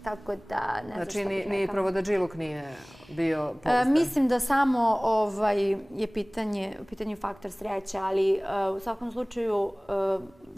Tako da ne znam Znači, šta ni, ni rekla. provodadžiluk nije bio E, pouzdan. mislim da samo ovaj, je pitanje, u pitanju faktor sreće, ali e, u svakom slučaju e,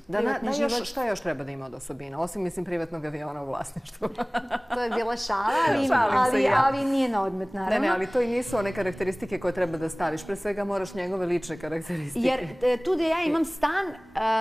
Da, da još, život, šta još treba da ima od osobina? Osim, mislim, privatnog aviona u vlasništvu. to je bila šala, ali, ali, ja. ali nije na odmet, naravno. ne, ne, ali to i nisu one karakteristike koje treba da staviš. Pre svega moraš njegove lične karakteristike. Jer e, tu gde ja imam stan,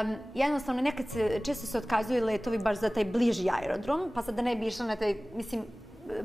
em, jednostavno nekad se, često se otkazuju letovi baš za taj bliži aerodrom, pa sad da ne bi išla na taj, mislim,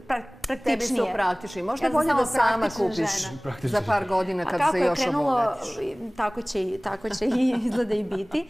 pra, Tebi praktičnije. su praktični. Možda Ja bolje da sama kupiš za par godina A kad kako se je još krenulo, obogatiš. tako će, i- tako će i izgleda i biti.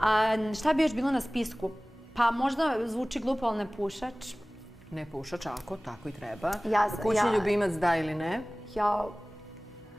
A, šta bi još bilo na spisku? Pa možda zvuči glupo, ali ne pušač. Ne pušač, ako, tako i treba. Ja- Kućni ja- ljubimac, da ili ne? Ja,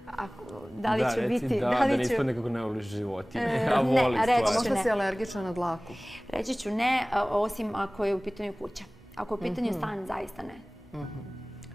ako, da li da, ću reci biti, da, da da, li ne ću... ispadne kako ne voliš životinje, E, a ne, voli a reći ću možda ne. si alergična na dlaku. Reći ću ne, a, osim ako je u pitanju kuća. Ako je u pitanju Mhm. stan, zaista ne.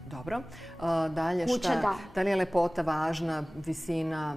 Dobro. A, dalje, Kuća, šta? da. Da li je lepota važna, visina?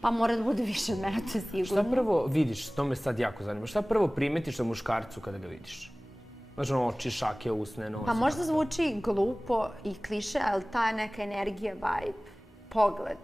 Pa mora da bude više od mene, to je sigurno. Šta prvo vidiš, to me sad jako zanima, šta prvo primetiš na muškarcu kada ga vidiš? Znaš, ono, oči, šake, usne, nos. Pa možda zvuči glupo i kliše, ali ta neka energija, vibe, pogled.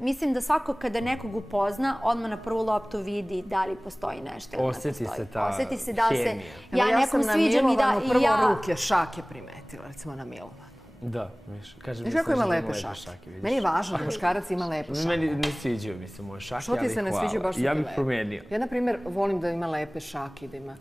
Mislim da svako kada nekog upozna, odmah na prvu loptu vidi da li postoji nešto ili ne Osjeti postoji. se ta Osjeti se da se hemija. Evo, ja, nekom sam sviđam na i da Milovanu i prvo ja... ruke, šake primetila, recimo na Milovanu. Da, viš, kaže mi Znaš kako ima Snežana lepe da šake? vidiš. Meni je važno da muškarac ima lepe šake. Meni ne sviđaju mi se moje šake, Što ti se ne sviđaju baš Ja bih promijenio. Ja, na primjer, volim da ima lepe šake, da ima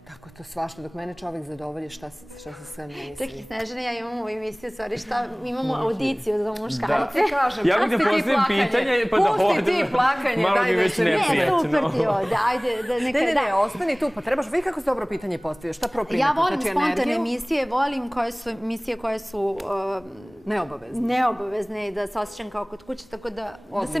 Tako to svašta, dok mene čovjek zadovolji šta, šta se sve misli. Čekaj, Snežana, ja imamo u emisiju, stvari šta, imamo audiciju za Da muškarce. ti kažem, Ja bih da pusti postavim pitanje, pa da Pusti odem. ti plakanje, Malo daj mi da već ne ne... Ne, super ti ovde, ajde, da neka, Ne, ne, ne, da. ostani tu, pa trebaš, vidi kako se dobro pitanje postavio, šta prvo primeti? Ja volim znači, spontane energiju? emisije, volim koje su emisije koje su uh, Neobavezno. neobavezne i da se osjećam kao kod kuće, tako da, da se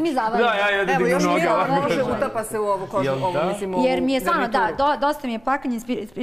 mi zavadimo. Da, ja, ja da Evo, dignem još noge Mila ovako. može, utapa se u ovu kožu, ovu, da? mislim, ovu Jer mi je stvarno, da, dosta mi je plakanje,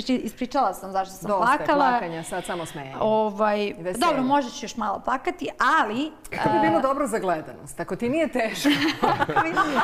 ispričala sam zašto sam Dosta plakala. plakanja, sad samo smenje. Ovaj, veselje. dobro, možda ću još malo plakati, ali... To bi bilo dobro za gledanost, ako ti nije teško.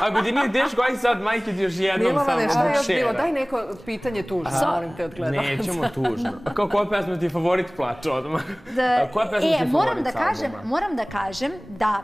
Ako ti nije teško, aj sad majke ti još jednom Milovane, samo je još bilo? Daj neko pitanje tužno, Sa- molim te od gledalaca. Nećemo tužno. A Kao koja pesma ti je favorit plače odmah? Da, koja pesma ti e, je moram favorit da kažem, moram da kažem da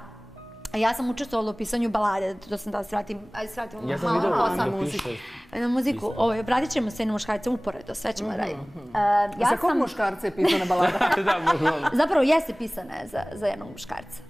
ja sam učestvovala u pisanju balade, to sam da se vratim, ajde se vratim Ja malo posle da muziku. Na muziku, ovaj, vratit ćemo se na muškarce uporedo, sve ćemo raditi. Uh, ja Za kog sam, muškarca je pisana balada? da, bukvalno. zapravo jeste pisana je za, za jednog muškarca.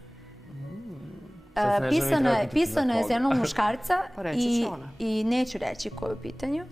Uh, mi pisana treba je, pisana je za jednog muškarca Pa i, i neću reći koju pitanju.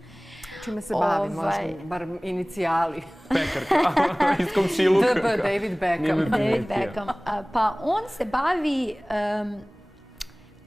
Čime se bavi, Ovaj. možda, bar inicijali. Pekarka, iz komšiluka. DB, David Beckham. David. Beckham. Pa on se bavi, em,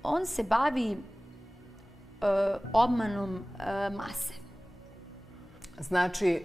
on se bavi e, obmanom e, mase. Znači,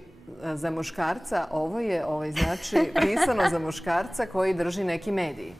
za muškarca, ovo je ovaj, znači, pisano za muškarca koji drži neki mediji.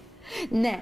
Ne.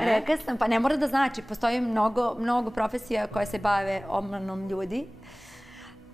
Rekla sam, pa ne mora da znači, postoji mnogo, mnogo profesija koje se bave obmanom ljudi.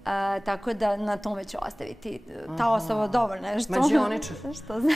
A, tako da na tome ću ostaviti. Ta osoba dovoljno je što... Mađioničar. Što zna.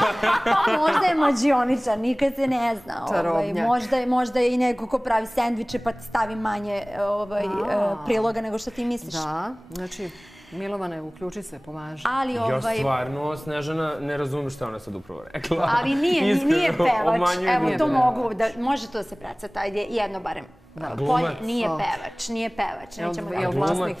možda je mađioničar, nikad se ne zna. Ovaj, možda, je- možda je i neko ko pravi sendviče pa ti stavi manje ovaj, A. e, priloga nego što ti misliš. Da, znači, Milovane, uključi se, pomaži. Ali Ja ovaj, stvarno, Snežana, ne razumem šta ona sad upravo rekla. Ali nije, Iskreno, nije pevač. Evo, to mogu, da, može to da se precrta, ajde, jedno barem. Da. Glumac. nije pevač, nije pevač, nećemo da... glumac? vlasnik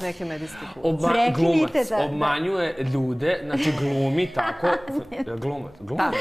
neke medijske kuće? Obma, glumac da- da. obmanjuje ljude, znači glumi tako. Glumac, glumac.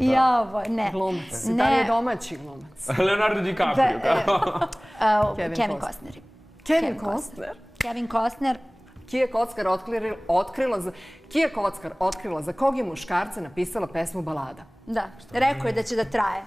Ja, ovo, ne. Glumac. Ne. Da li je domaći glumac? Leonardo DiCaprio, Da, e, kao. A, Kevin Kevin Costner. Kevin Costner. Costner. Kevin Costner, Kija Kockar otkrila, otkrila za, Kija Kockar otkrila za kog je muškarca napisala pesmu balada. da, rekao je da će da traje.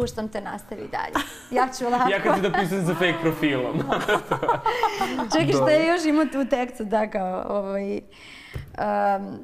Puštam te, nastavi dalje. Ja ću lako. Ja kad ti napisujem za fake profilom. Čekaj, šta je još ima tu tekstu, da, kao, ovaj, um,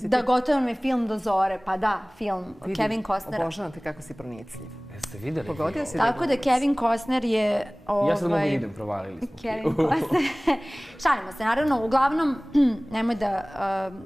da gotovo mi film do zore, pa da, film Vidi, Kevin Costner. Obožavam te kako si pronicljiv. Jeste videli? Pogodio si Tako da Kevin Costner je... Ovaj, Ja sad mogu idem, provalili smo. Kevin Costner. Šalimo se, naravno. Uglavnom, nemoj da,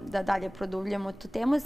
da dalje produbljamo tu temu. Da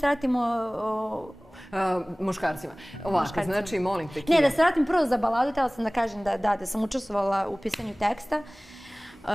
Uh, muškarcima. Ovako, Muškarcima. znači, molim te, Ne, da se vratim prvo za baladu. Htjela sam da kažem da, da, da sam učestvovala u pisanju teksta. Uh,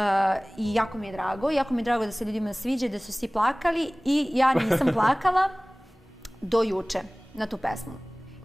I jako mi je drago. Jako mi je drago da se ljudima sviđa da su svi plakali. I ja nisam plakala do juče na tu pesmu.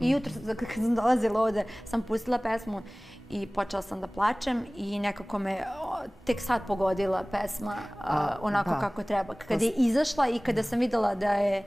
I jutro kad sam dolazila ovde, sam pustila pesmu i počela sam da plačem i nekako me o, tek sad pogodila pesma a, A, onako da. kako treba. Kada je izašla i kada sam videla da je,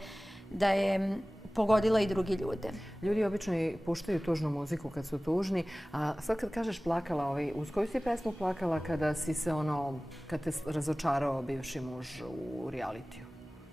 da je pogodila i drugi ljude. Ljudi obično i puštaju tužnu muziku kad su tužni, a sad kad kažeš plakala, ovaj, uz koju si pesmu plakala kada si se ono, kad te razočarao bivši muž u realitiju?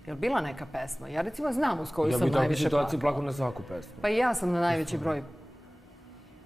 Jel bila neka pesma? Ja recimo znam uz koju Ja sam bi takvu najviše situaciju plakala. plakao na svaku pesmu. Pa i ja sam na najveći broj.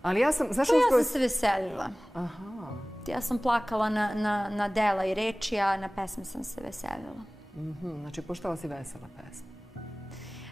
Ali ja sam, znaš Pa uz ja koju... sam se veselila. Aha. Ja sam plakala na, na, na dela i reči, a na pesme sam se veselila. Mhm, znači, puštala si vesela pesma.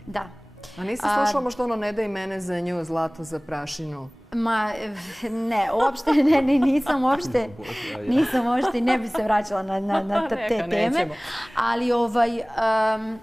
Da. A nisi slušala možda ono ne daj mene za nju, zlato za prašinu? Ma, ne, uopšte ne, ne, nisam uopšte, nisam uopšte i ne bi se vraćala na, na, na te Neka, teme. nećemo. Ali ovaj, um,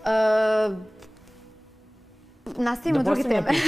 uh, nastavimo Da druge postavim teme.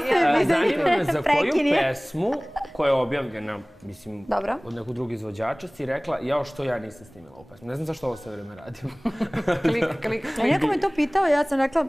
pitanje. Zanima me za koju pesmu koja je objavljena, mislim, Dobro. od nekog drugog izvođača, si rekla, jao što ja nisam snimila ovu pesmu. Ne znam zašto ovo sve vreme radim. Klik, klik, A neko me to pitao, ja sam rekla,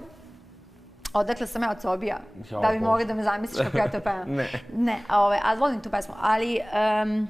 odakle sam ja od Sobija, Jao, da bi mogla da me zamisliš kako ja to pevam. Ne. Ne, a, ovaj, a volim tu pesmu, ali... Um,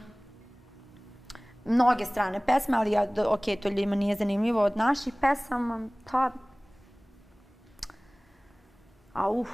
mnoge strane pesme, ali ja, ok, to ljudima nije zanimljivo. Od naših pesama, ta... A uh,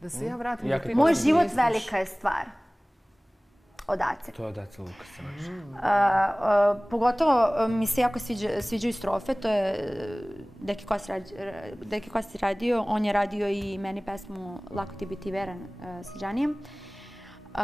Da se ja vratim. Ja Moj život misliš. velika je stvar. Od Ace. To je od Ace Lukasa. Mm. Uh, uh, pogotovo uh, mi se jako sviđa, sviđaju strofe, to je uh, Deki Kosti, radi, Deki Kosti radio, on je radio i meni pesmu Lako ti biti veran uh, Srđanijem. Uh,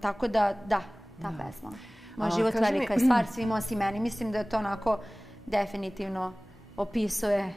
tako da, da, ta da. pesma. Moj život velika mi... je stvar, svima osim meni. Mislim da je to onako definitivno opisuje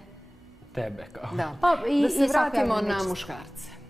tebe kao. Da. Pa, i, da se i vratimo na muškarce.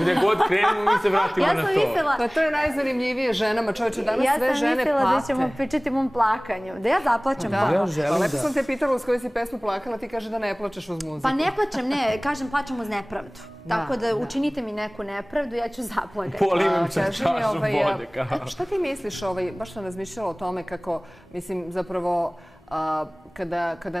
Gde god krenemo, mi se vratimo ja na to. Mislila, pa to je najzanimljivije ženama. Čovječe, danas ja sve žene pate. Ja sam mislila da ćemo pričati mom plakanju. Da ja zaplaćam. Da, ja želim pa lepo da. sam te pitala uz koju si pesmu plakala, ti kaže da ne plačeš uz muziku. Pa ne plačem, ne. Kažem, plačem uz nepravdu. Da, Tako da, da učinite mi neku nepravdu, ja ću zaplagati. Polimim se čašu ovaj, vode. Kao. Šta ti misliš, ovaj, baš sam razmišljala o tome kako, mislim, zapravo, a, kada, kada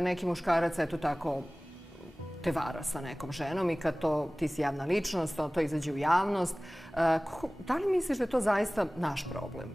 neki muškarac, eto tako, te vara sa nekom ženom i kad to, ti si javna ličnost, to, to izađe u javnost. Uh, da li misliš da je to zaista naš problem?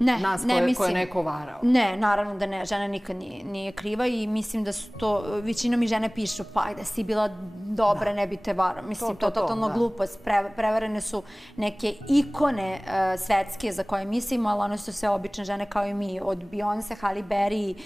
Ne, Nas ne koje, mislim. koje neko varao. Ne, naravno da ne. Žena nikad nije, nije kriva i mislim da su to, većina mi žene pišu, pa ajde, si bila dobra, da. ne bi te varao. Mislim, to, to, to, to totalno da. glupost. Pre, prevarene su neke ikone uh, svetske za koje mislimo, ali one su sve obične žene kao i mi. Od Beyoncé, Halle Berry, uh,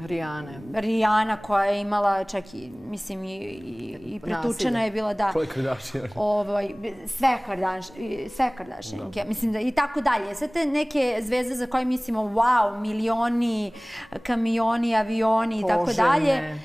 Rijane. Rijana koja je imala čak i, mislim, i, i, i pretučena je bila, da. Koji Kardashian? Ovaj, sve, Kardaš, sve Kardashianke. Da. Mislim da, i tako dalje. Sve te neke zvezde za koje mislimo, wow, milioni, kamioni, avioni i tako dalje.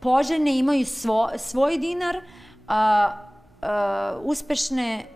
Požene imaju svo, svoj dinar, a, a, uspešne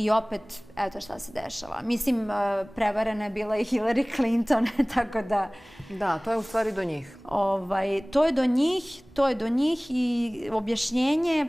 I opet, eto šta se dešava. Mislim, prevarena je bila i Hillary Clinton, tako da... Da, to je u stvari do njih. Ovaj, to je do njih, to je do njih i objašnjenje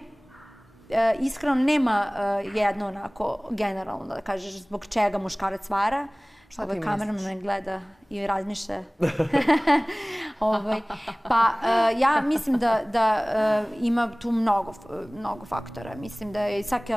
e, iskreno nema e, jedno onako generalno da kažeš zbog čega muškarac vara. Šta ovaj kamera me gleda i razmišlja. ovaj, pa uh, ja mislim da, da uh, ima tu mnogo, mnogo faktora. Mislim da je svaki,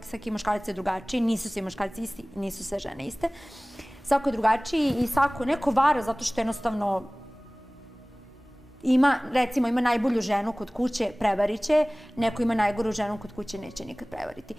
svaki, muškarac je drugačiji, nisu svi muškarci isti, nisu sve žene iste. Svako je drugačiji i svako neko vara zato što jednostavno ima, recimo, ima najbolju ženu kod kuće, prevariće, neko ima najgoru ženu kod kuće, neće nikad prevariti.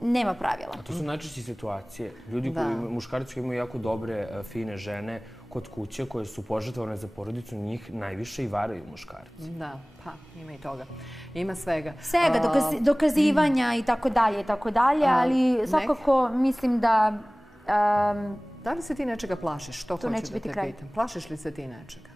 Nema pravila. A to su najčešće situacije. Ljudi da. koji, muškarci koji imaju jako dobre, e, fine žene kod kuće, koje su požetvovane za porodicu, njih najviše i varaju muškarci. Da, pa ima i toga. Ima svega. Svega, dokaz, dokazivanja mm. i tako dalje i tako dalje, ali svakako mislim da... Um, da li se ti nečega plašiš? To, to hoću da te kraj. pitam. Plašiš li se ti nečega?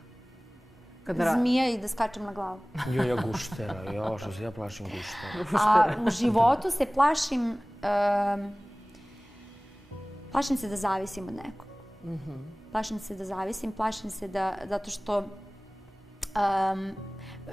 Kada Zmija i da skačem na glavu. Jo, ja guštera, jo, što se ja plašim guštera. A u životu se plašim, um, plašim se da zavisim od nekog. Mm -hmm. Plašim se da zavisim, plašim se da, zato što um,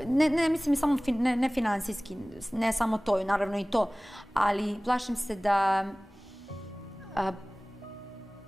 ne, ne mislim samo fin, ne, ne finansijski, ne samo to, naravno i to, ali plašim se da a,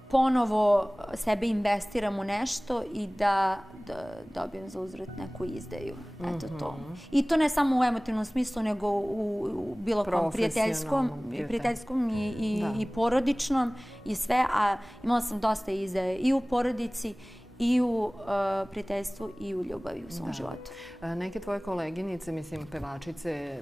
ponovo sebe investiram u nešto i da, da dobijem za uzvrat neku izdaju. Eto to. Mm -hmm. I to ne samo u emotivnom smislu, nego u, u bilo kom prijateljskom, prijateljskom i, i, da. i porodičnom i sve. A imala sam dosta izdaje i u porodici i u uh, prijateljstvu i u ljubavi u svom da. životu. A, neke tvoje koleginice, mislim pevačice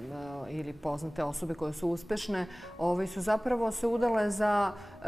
uh, ili poznate osobe koje su uspešne, ovaj, su zapravo se udale za uh,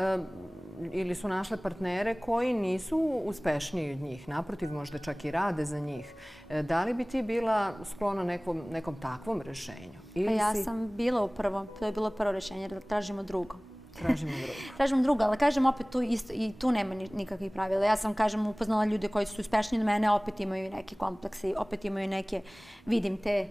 ili su našle partnere koji nisu uspešniji od njih, naprotiv možda čak i rade za njih. E, da li bi ti bila sklona nekom, nekom takvom rešenju? Ili pa ja si... sam bila u prvom, to je bilo prvo rešenje, da tražimo drugo. Tražimo drugo. Tražimo drugo, ali kažem opet tu isto, i tu nema nikakvih pravila. Ja sam, kažem, upoznala ljude koji su uspešniji od mene, opet imaju neke komplekse, opet imaju neke, vidim te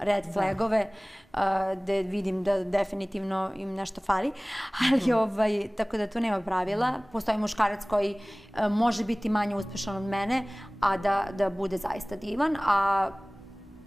red da. flagove, da. uh, gde vidim da definitivno im nešto fali. Ali, mm. ovaj, tako da tu nema pravila. Postoji muškarac koji uh, može biti manje uspešan od mene, a da, da bude zaista divan, a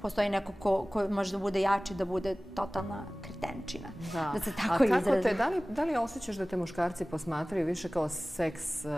postoji neko ko, ko može da bude jači, da bude totalna kretenčina. Da, da se tako A kako te, da li, da li osjećaš da te muškarci posmatraju više kao seks uh,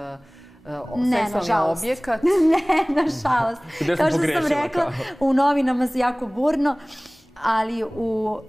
uh, ne, seksualni objekat? ne, nažalost. Kao što sam rekla, kao? u novinama se jako burno, ali u...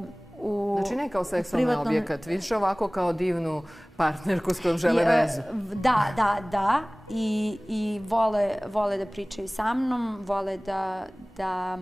Uh, u znači ne kao seksualni privatnom... objekat, više ovako kao divnu partnerku s kojom žele vezu. Da, da, da. I, i vole, vole da pričaju sa mnom, vole da, da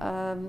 um,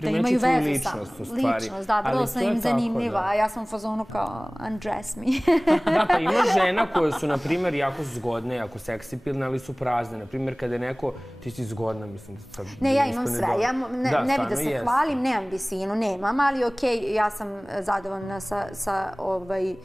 da imaju vezu ličnost, u stvari. Ličnost, da, vrlo sam im zanimljiva, da. ja sam u fazonu kao undress me. Da, pa ima žena koje su, na primjer, jako zgodne, jako seksipilne, ali su prazne. Na primjer, kada je neko, ti si zgodna, mislim da sad... Ne, ja ispane imam sve. Ja ne, da, ne bi da se jeste. hvalim, nemam visinu, nemam, ali okej, ja sam zadovoljna sa, sa ovaj,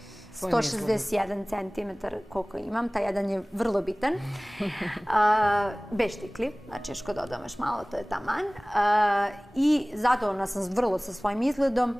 161 cm koliko imam, taj jedan je vrlo bitan. A, bez štikli, znači još kod dodam još malo, to je taman. A, I zadovoljna sam vrlo sa svojim izgledom.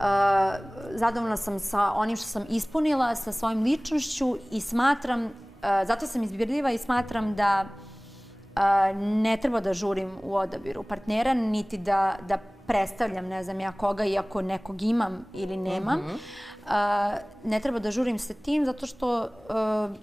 A, zadovoljna sam sa onim što sam ispunila, sa svojim ličnošću i smatram, a, zato sam izbirljiva i smatram da a, ne treba da žurim u odabiru partnera, niti da, da predstavljam ne znam ja koga, iako nekog imam ili nemam. A, ne treba da žurim sa tim, zato što a,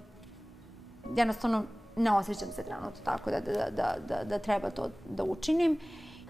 jednostavno ne osjećam se trenutno tako da, da, da, da, da treba to da učinim.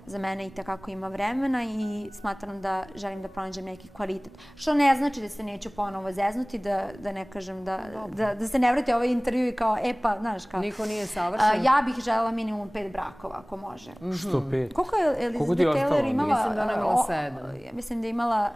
Za mene i takako ima vremena i smatram da želim da pronađem neki kvalitet. Što ne znači da se neću ponovo zeznuti, da, da ne kažem da, da, da se ne vrati ovaj intervju i kao, e pa, znaš, kao... Niko nije A, savršen. ja bih želela minimum pet brakova, ako može. Što pet? Koliko je Elizabeth Taylor imala? Mislim da ona imala sedam. Mislim da je imala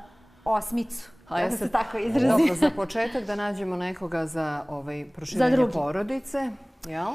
osmicu. A da ja se tako izrazi. Dobro, za početak da nađemo nekoga za ovaj, proširenje porodice, jel?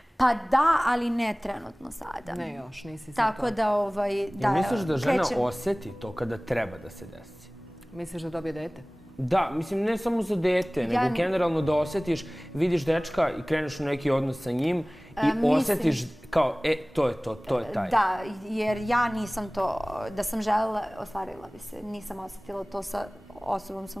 Pa da, ali ne trenutno sada. Ne još, nisi za Tako to. da, ovaj, da, Ja misliš da žena krećem. oseti to kada treba da se desi? Misliš da dobije dete? Da, mislim, ne samo za dete, Ja- nego generalno da osetiš, vidiš dečka i kreneš u neki odnos sa njim i E, mislim- osetiš kao, e, to je to, to je taj. Da, jer ja nisam to, da sam želela, ostvarila bi se. Nisam osetila to sa osobom sa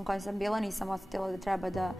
kojom sam bila, nisam osetila da treba da...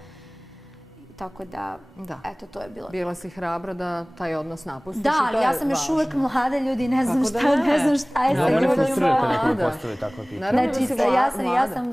Tako da, Da. eto, to je bilo Bila si hrabra da taj odnos napustiš Da, i to ja sam još uvek mlada ljudi, ne znam da šta, ne? ne znam šta je Da, sa ne ljudima. frustrirate mlada. nekome Da. postavi takva pitanja. Da Znači, sa- ja mla- sam, ja sam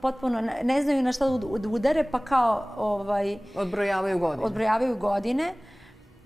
potpuno, ne, ne znaju na šta da ud- udare, pa kao ovaj, Odbrojavaju godine. odbrojavaju godine.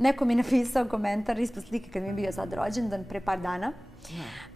Neko mi je napisao komentar ispod slike kad mi je bio sad rođendan pre par dana.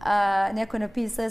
A, neko je napisao,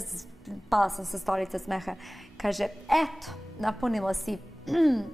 pala sam sa stolica smeha, kaže, eto, napunila si 33,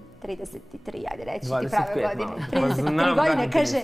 ajde reći ti 25 prave godine. malo. Pa 33 znam da godine, kaže, 33.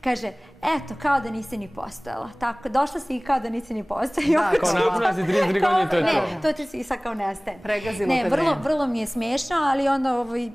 kaže, eto, kao da nisi ni postojala. Tako, došla si i kao da nisi ni postojala. Da, Kao Kao- napunila si 33 godine to je ne, to. to ti se i sad kao nestaje. Pregazilo ne, vrlo, vrlo mi je smiješno, ali onda ovaj,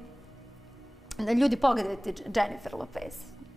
ljudi pogledajte Jennifer Lopez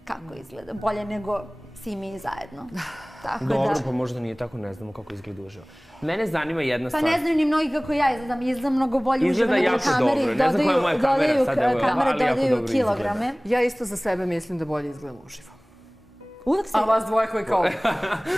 kako izgleda, bolje nego svi mi zajedno. Tako Dobro, da, pa možda nije tako, ne znamo kako izgleda uživo. Mene zanima jedna Pa stvar. ne znaju ni mnogi kako ja izgledam, izgledam mnogo bolje uživo nego jako kameri. dobro, ne znam koja je moja kamera dodaju, sad, evo, jako dodaju kilograme. Ja isto za sebe mislim da bolje izgledam uživo. Uvek se... A vas dvoje koji kao...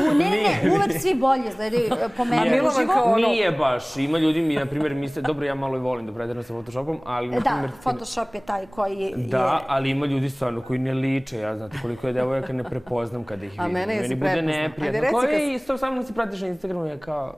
U, ne, ne, ne, uvek svi bolje izgledaju e, po meni Milovan uživo. kao ono- Nije baš. Ima ljudi mi, na primjer, misle, dobro, ja malo i volim da predaram sa Photoshopom, ali, na Da, primjer, Photoshop je taj koji je... Da, ali ima ljudi stvarno koji ne liče. Ja znate koliko je devojaka ne prepoznam kada ih A vidim. mene jesi Meni bude neprijatno. Koji je isto sa mnom se pratiš na Instagramu je kao...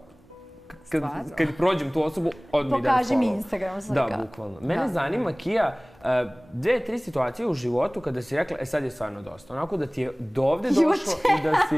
Kad, Stvarno? kad prođem tu osobu, odmah idem Pokaži mi follow. Instagram slika. Da, bukvalno. Mene Da. zanima, Kija, uh, dve, tri situacije u životu kada si rekla, e sad je stvarno dosta. Onako da ti je dovde došlo i da si...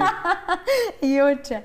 Juče.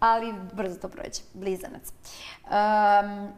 Ali brzo to prođe. Blizanac. Um,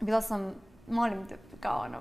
bila sam, molim te, kao ono,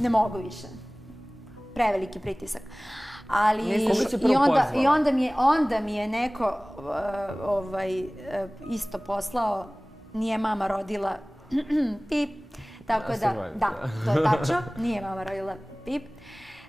ne mogu više. Preveliki pritisak. Ali i onda, i onda mi je onda mi je neko uh, ovaj uh, isto poslao nije mama rodila pip. Tako da, da, to je tačno, nije mama rodila pip.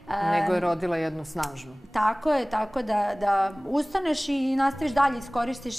Uh, Nego je rodila jednu snažnu. tako je, tako da, da ustaneš i nastaviš dalje, iskoristiš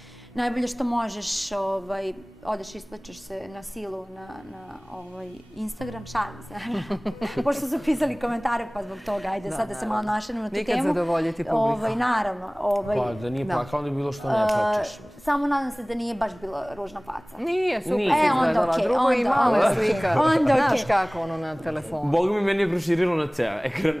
najbolje što možeš, ovaj, odeš, isplačeš se na silu na, na ovaj, Instagram, šalim se. Pošto su pisali komentare, pa zbog toga, ajde sad da se malo našem na tu Nikad temu. zadovoljiti publiku. Ovaj, naravno. Ovaj, Pa da nije Da. plakala, onda bi bilo što ne uh, plačeš. samo nadam se da nije baš bila ružna faca. Nije, super Nije. E, onda okej, Drugo i onda- mala onda okej, slika. onda Znaš okej. kako ono na telefonu. Bog mi meni je proširilo na ceo ekran,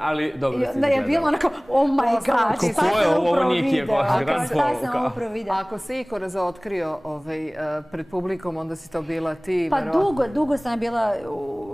ali dobro si Da je bilo onako, oh my god, šta sam ovo? Upravo nije video, šta sam upravo video. Ako si iko razotkrio ovaj, eh, pred publikom, onda si to bila ti. Pa verovatno. dugo, dugo sam bila u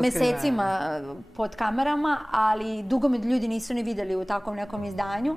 mesecima pod kamerama, ali dugo me ljudi nisu ni videli u takvom nekom izdanju.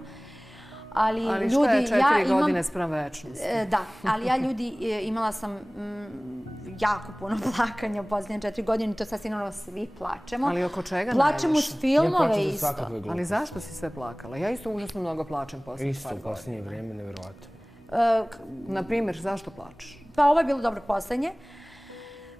Ali, Ali ljudi, šta je četiri ja imam, godine sprem večnosti? E, Da, ali ja ljudi, e, imala sam mm, jako puno plakanja u posljednje četiri godine i to sad sigurno svi plačemo. Ali oko čega Plačemo najviše? Ja filmove za isto. Ali zašto si sve plakala? Ja isto užasno mnogo plačem poslednjih Isto par u godina. posljednje vreme, nevjerovatno. Uh, Na primjer, zašto plačeš? Pa ovo je bilo dobro poslednje.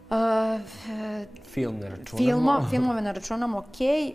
Uh, Film ne računamo. filmo, filmove ne računam, okej.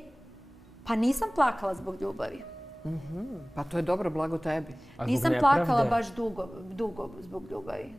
Pa nisam plakala zbog ljubavi. Pa to je dobro, blago tebi. A Nisam nepravde? plakala baš dugo, dugo zbog ljubavi.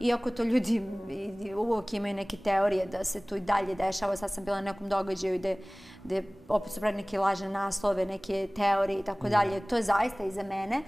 Iako to ljudi i- i uvijek imaju neke teorije da se tu i dalje dešava. Sad sam bila na nekom događaju gde, gde opet su pravi neke lažne naslove, neke teorije i tako dalje. To je zaista iza mene.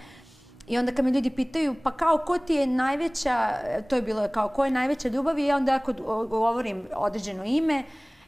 I onda kad me ljudi pitaju, pa kao ko ti je najveća, to je bilo kao ko je najveća ljubav i ja onda ako govorim određeno ime,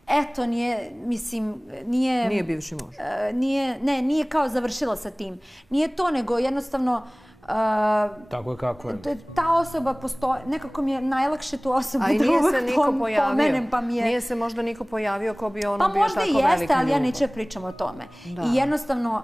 eto nije, mislim, nije... Nije bivši muž. E, nije, ne, nije kao završila sa tim. Nije to, nego jednostavno e, Tako je kako je. ta osoba postoji, nekako mi je najlakše tu osobu A i da uvek pom- pojavio. pomenem, pa mi je... Nije se možda niko pojavio ko bi ono Pa bio možda tako i veliki jeste, ali ja neću da pričam o tome. Da. I jednostavno,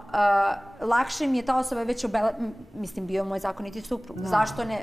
uh, lakše mi je ta osoba već obela... Mislim, bio moj zakoniti suprug. Zašto ne,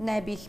ne bih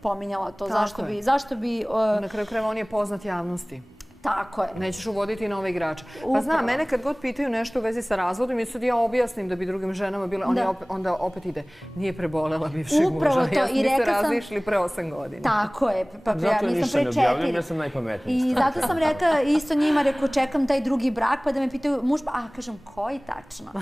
pominjala to? Tako zašto je. bi, zašto bi... uh, Na kraju krajeva on je poznat javnosti. Tako je. Nećeš uvoditi nove igrače. Pa Upravo. znam, mene kad god pitaju nešto u vezi sa razvodom i sad ja objasnim da bi drugim ženama bile, on Da. opet, onda opet ide, nije prebolela bivšeg Upravo muža. to, Ja, i mi se rekla sam- razišli pre osam godina. Tako je, pa ja nisam ništa pre ne objavljam, četiri. ja sam najpametniji. I zato sam rekla isto njima, rekao, čekam taj drugi brak, pa da me pitaju muž, pa, a, kažem, koji tačno?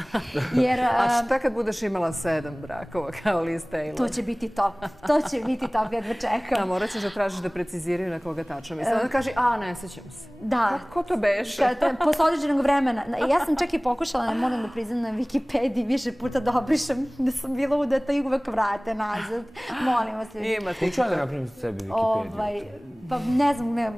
Jer A a, šta kad budeš imala sedam brakova kao Liz Taylor? to će biti top. To će biti top, jedva čekam. morat ćeš da tražiš da preciziraju na koga tačno misle. Onda kaži, a ne sećam se. Da. Kako to beše? Kad, te- posle određenog vremena. Na- Ja sam čak i pokušala, ne moram da priznam na Wikipediji više puta da obrišem da sam bila udata i uvek vrate nazad. Molim vas ljudi. Ima ti. Ja da napravim za sebe Wikipediju. Ovaj, pa ne znam, ne,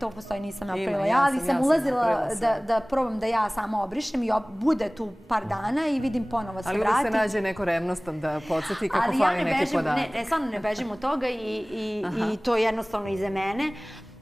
to postoji, nisam napravila. Ima, ja, ja ali sam- sam, ja sam ulazila sam. da, da probam da ja sama obrišem i bude tu par dana i vidim ponovo se Ali uvijek vratim. se nađe neko revnostan da podsjeti kako ali ja fali ne neki bežim, podatak. ne, ne, stvarno ne bežim od toga i, i, i to je jednostavno iza mene.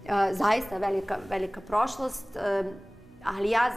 Uh, zaista velika, velika prošlost, uh, ali ja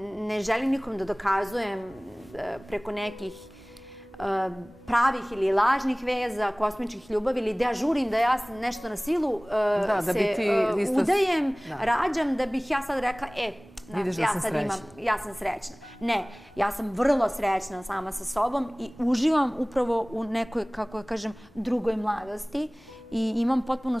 ne želim nikom da dokazujem uh, preko nekih uh, pravih ili lažnih veza, kosmičkih ljubavi ili da ja žurim da ja nešto na silu uh, da se bi ti uh, isto- udajem, Da. rađam da bih ja sad rekla, e, znaš, Vidiš da ja sam sad srećna. imam ja sam srećna. Ne, ja sam vrlo srećna sama sa sobom i uživam upravo u nekoj, kako da kažem, drugoj mladosti i imam potpuno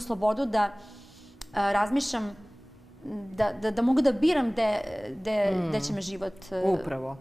slobodu da a, razmišljam da, da, da mogu da biram gde, gde, gde će me život e, Upravo.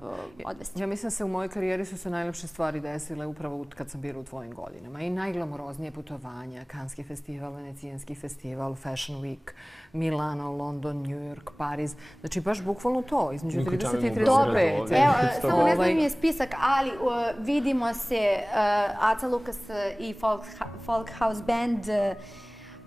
odvesti. Ja mislim se u mojoj karijeri su se najlepše stvari desile upravo u- kad sam bila u tvojim godinama. I najglamuroznije putovanja, Kanski festival, Venecijanski festival, Fashion Week, Milano, London, New York, Pariz. Znači baš bukvalno to, između Niko 30 i čame mu 35. Dobro. Evo, samo ne znam ovaj- je spisak, ali uh, vidimo se uh, Aca Lukas i Folk, Folk House Band. Uh,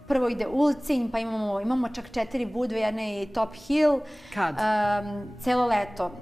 prvo ide Ulcinj, pa imamo, imamo čak četiri budve, jedna je Top Hill. Kad? Um, celo leto. Uh,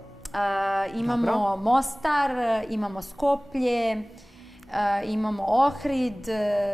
imamo Dobro. Mostar, imamo Skoplje, uh, imamo Ohrid,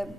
uh,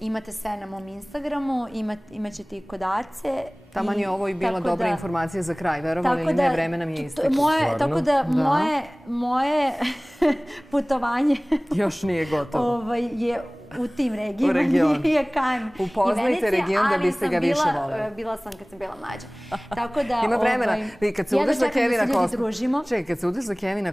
imate sve na mom Instagramu, imat, imat ćete i kodace. Taman je ovo i bila tako dobra da- informacija za kraj, verovali ili ne, vreme nam je to- to- isteklo. Moje, Stvarno? tako da, Da. moje, moje putovanje Još nije gotovo. ovaj, je u tim regijama. U regionu. Nije Kan i Upoznajte region da biste ga više bila, voleli. e, Bila sam kad sam bila mlađa. Tako da, Ima vremena. Ovaj, Vi kad se udeš za da Kevina Kostnera, čekaj, kad se udeš za Kevina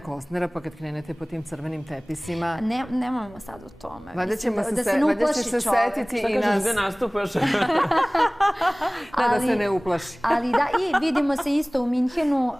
Kostnera, pa kad krenete po tim crvenim tepisima, Ne, nemamo sad o tome. Valjda ćemo da, se da se- valjda uplaši ćeš se setiti Šta i kažeš, nas, gde nastupaš? da, da se ne uplaši. Ali da, i vidimo se isto u Minhenu uh,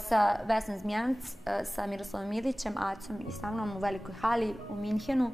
sa Vesna Zmijanc, uh, sa Miroslavom Milićem, Acom i sa mnom u Velikoj hali u Minhenu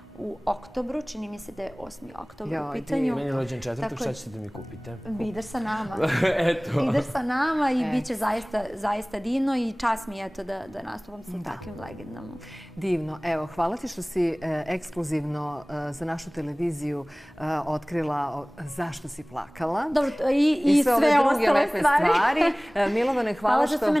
u oktobru, čini mi se da je 8. oktobar u pitanju. Meni je rođen četvrtak, šta ćete da mi kupite? Ideš sa nama. Eto. Ideš sa nama i E. bit će zaista, zaista divno i čas mi je to da, da nastupam sa takvim legendama. Divno. Evo, hvala ti što si e, ekskluzivno e, za našu televiziju e, otkrila o- zašto si plakala. Dobro, to- i, i, sve, ove druge lepe stvari. stvari. E, Milovane, hvala, Hvala što... što ste me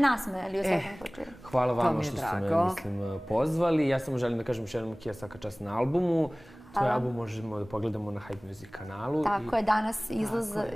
nasmejali u Eh. svakom slučaju. Hvala To vama što ste me, mislim, pozvali. Ja samo želim da kažem još jednom Kija svaka čast na albumu. Tvoj Hvala. album možemo da pogledamo na Hype Music kanalu. Tako je, danas je.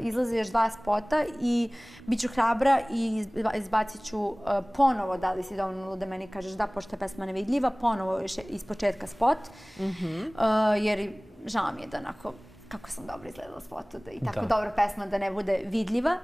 izlaze još dva spota i bit ću hrabra i izba- izbacit ću uh, ponovo, da li si dovoljno da meni kažeš da, pošto je pesma nevidljiva, ponovo još je iz početka spot, Mhm. uh, jer žao mi je da onako, kako sam dobro izgledala u spotu, da i tako Da. dobra pesma da ne bude vidljiva.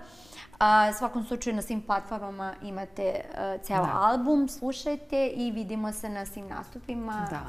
A, u svakom slučaju na svim platformama imate uh, ceo Da. album, slušajte i vidimo se na svim nastupima. Da.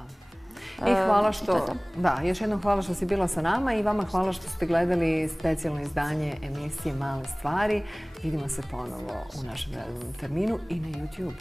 I hvala što, to je to. da, još jednom hvala što si bila sa nama i vama hvala što ste gledali specijalno izdanje emisije Male stvari. Vidimo se ponovo u našem redovnom terminu i na YouTube.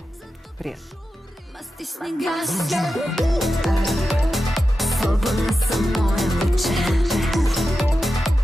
Prijatno. Stisni gas Slobodna sam moje luče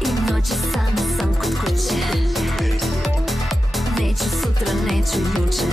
I noći sam sam kod kuće Neću sutra, neću juče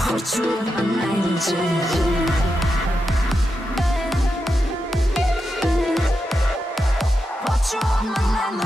Hoću odmah najluđe Let's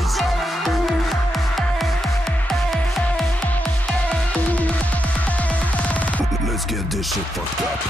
get this shit fucked up.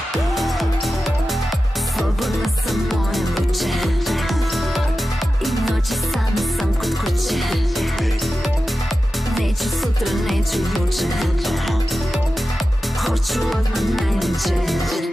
Свободна съм моя вечер И ночи само съм кот куче Neću sutra, neću jučer Hoću odmah najveće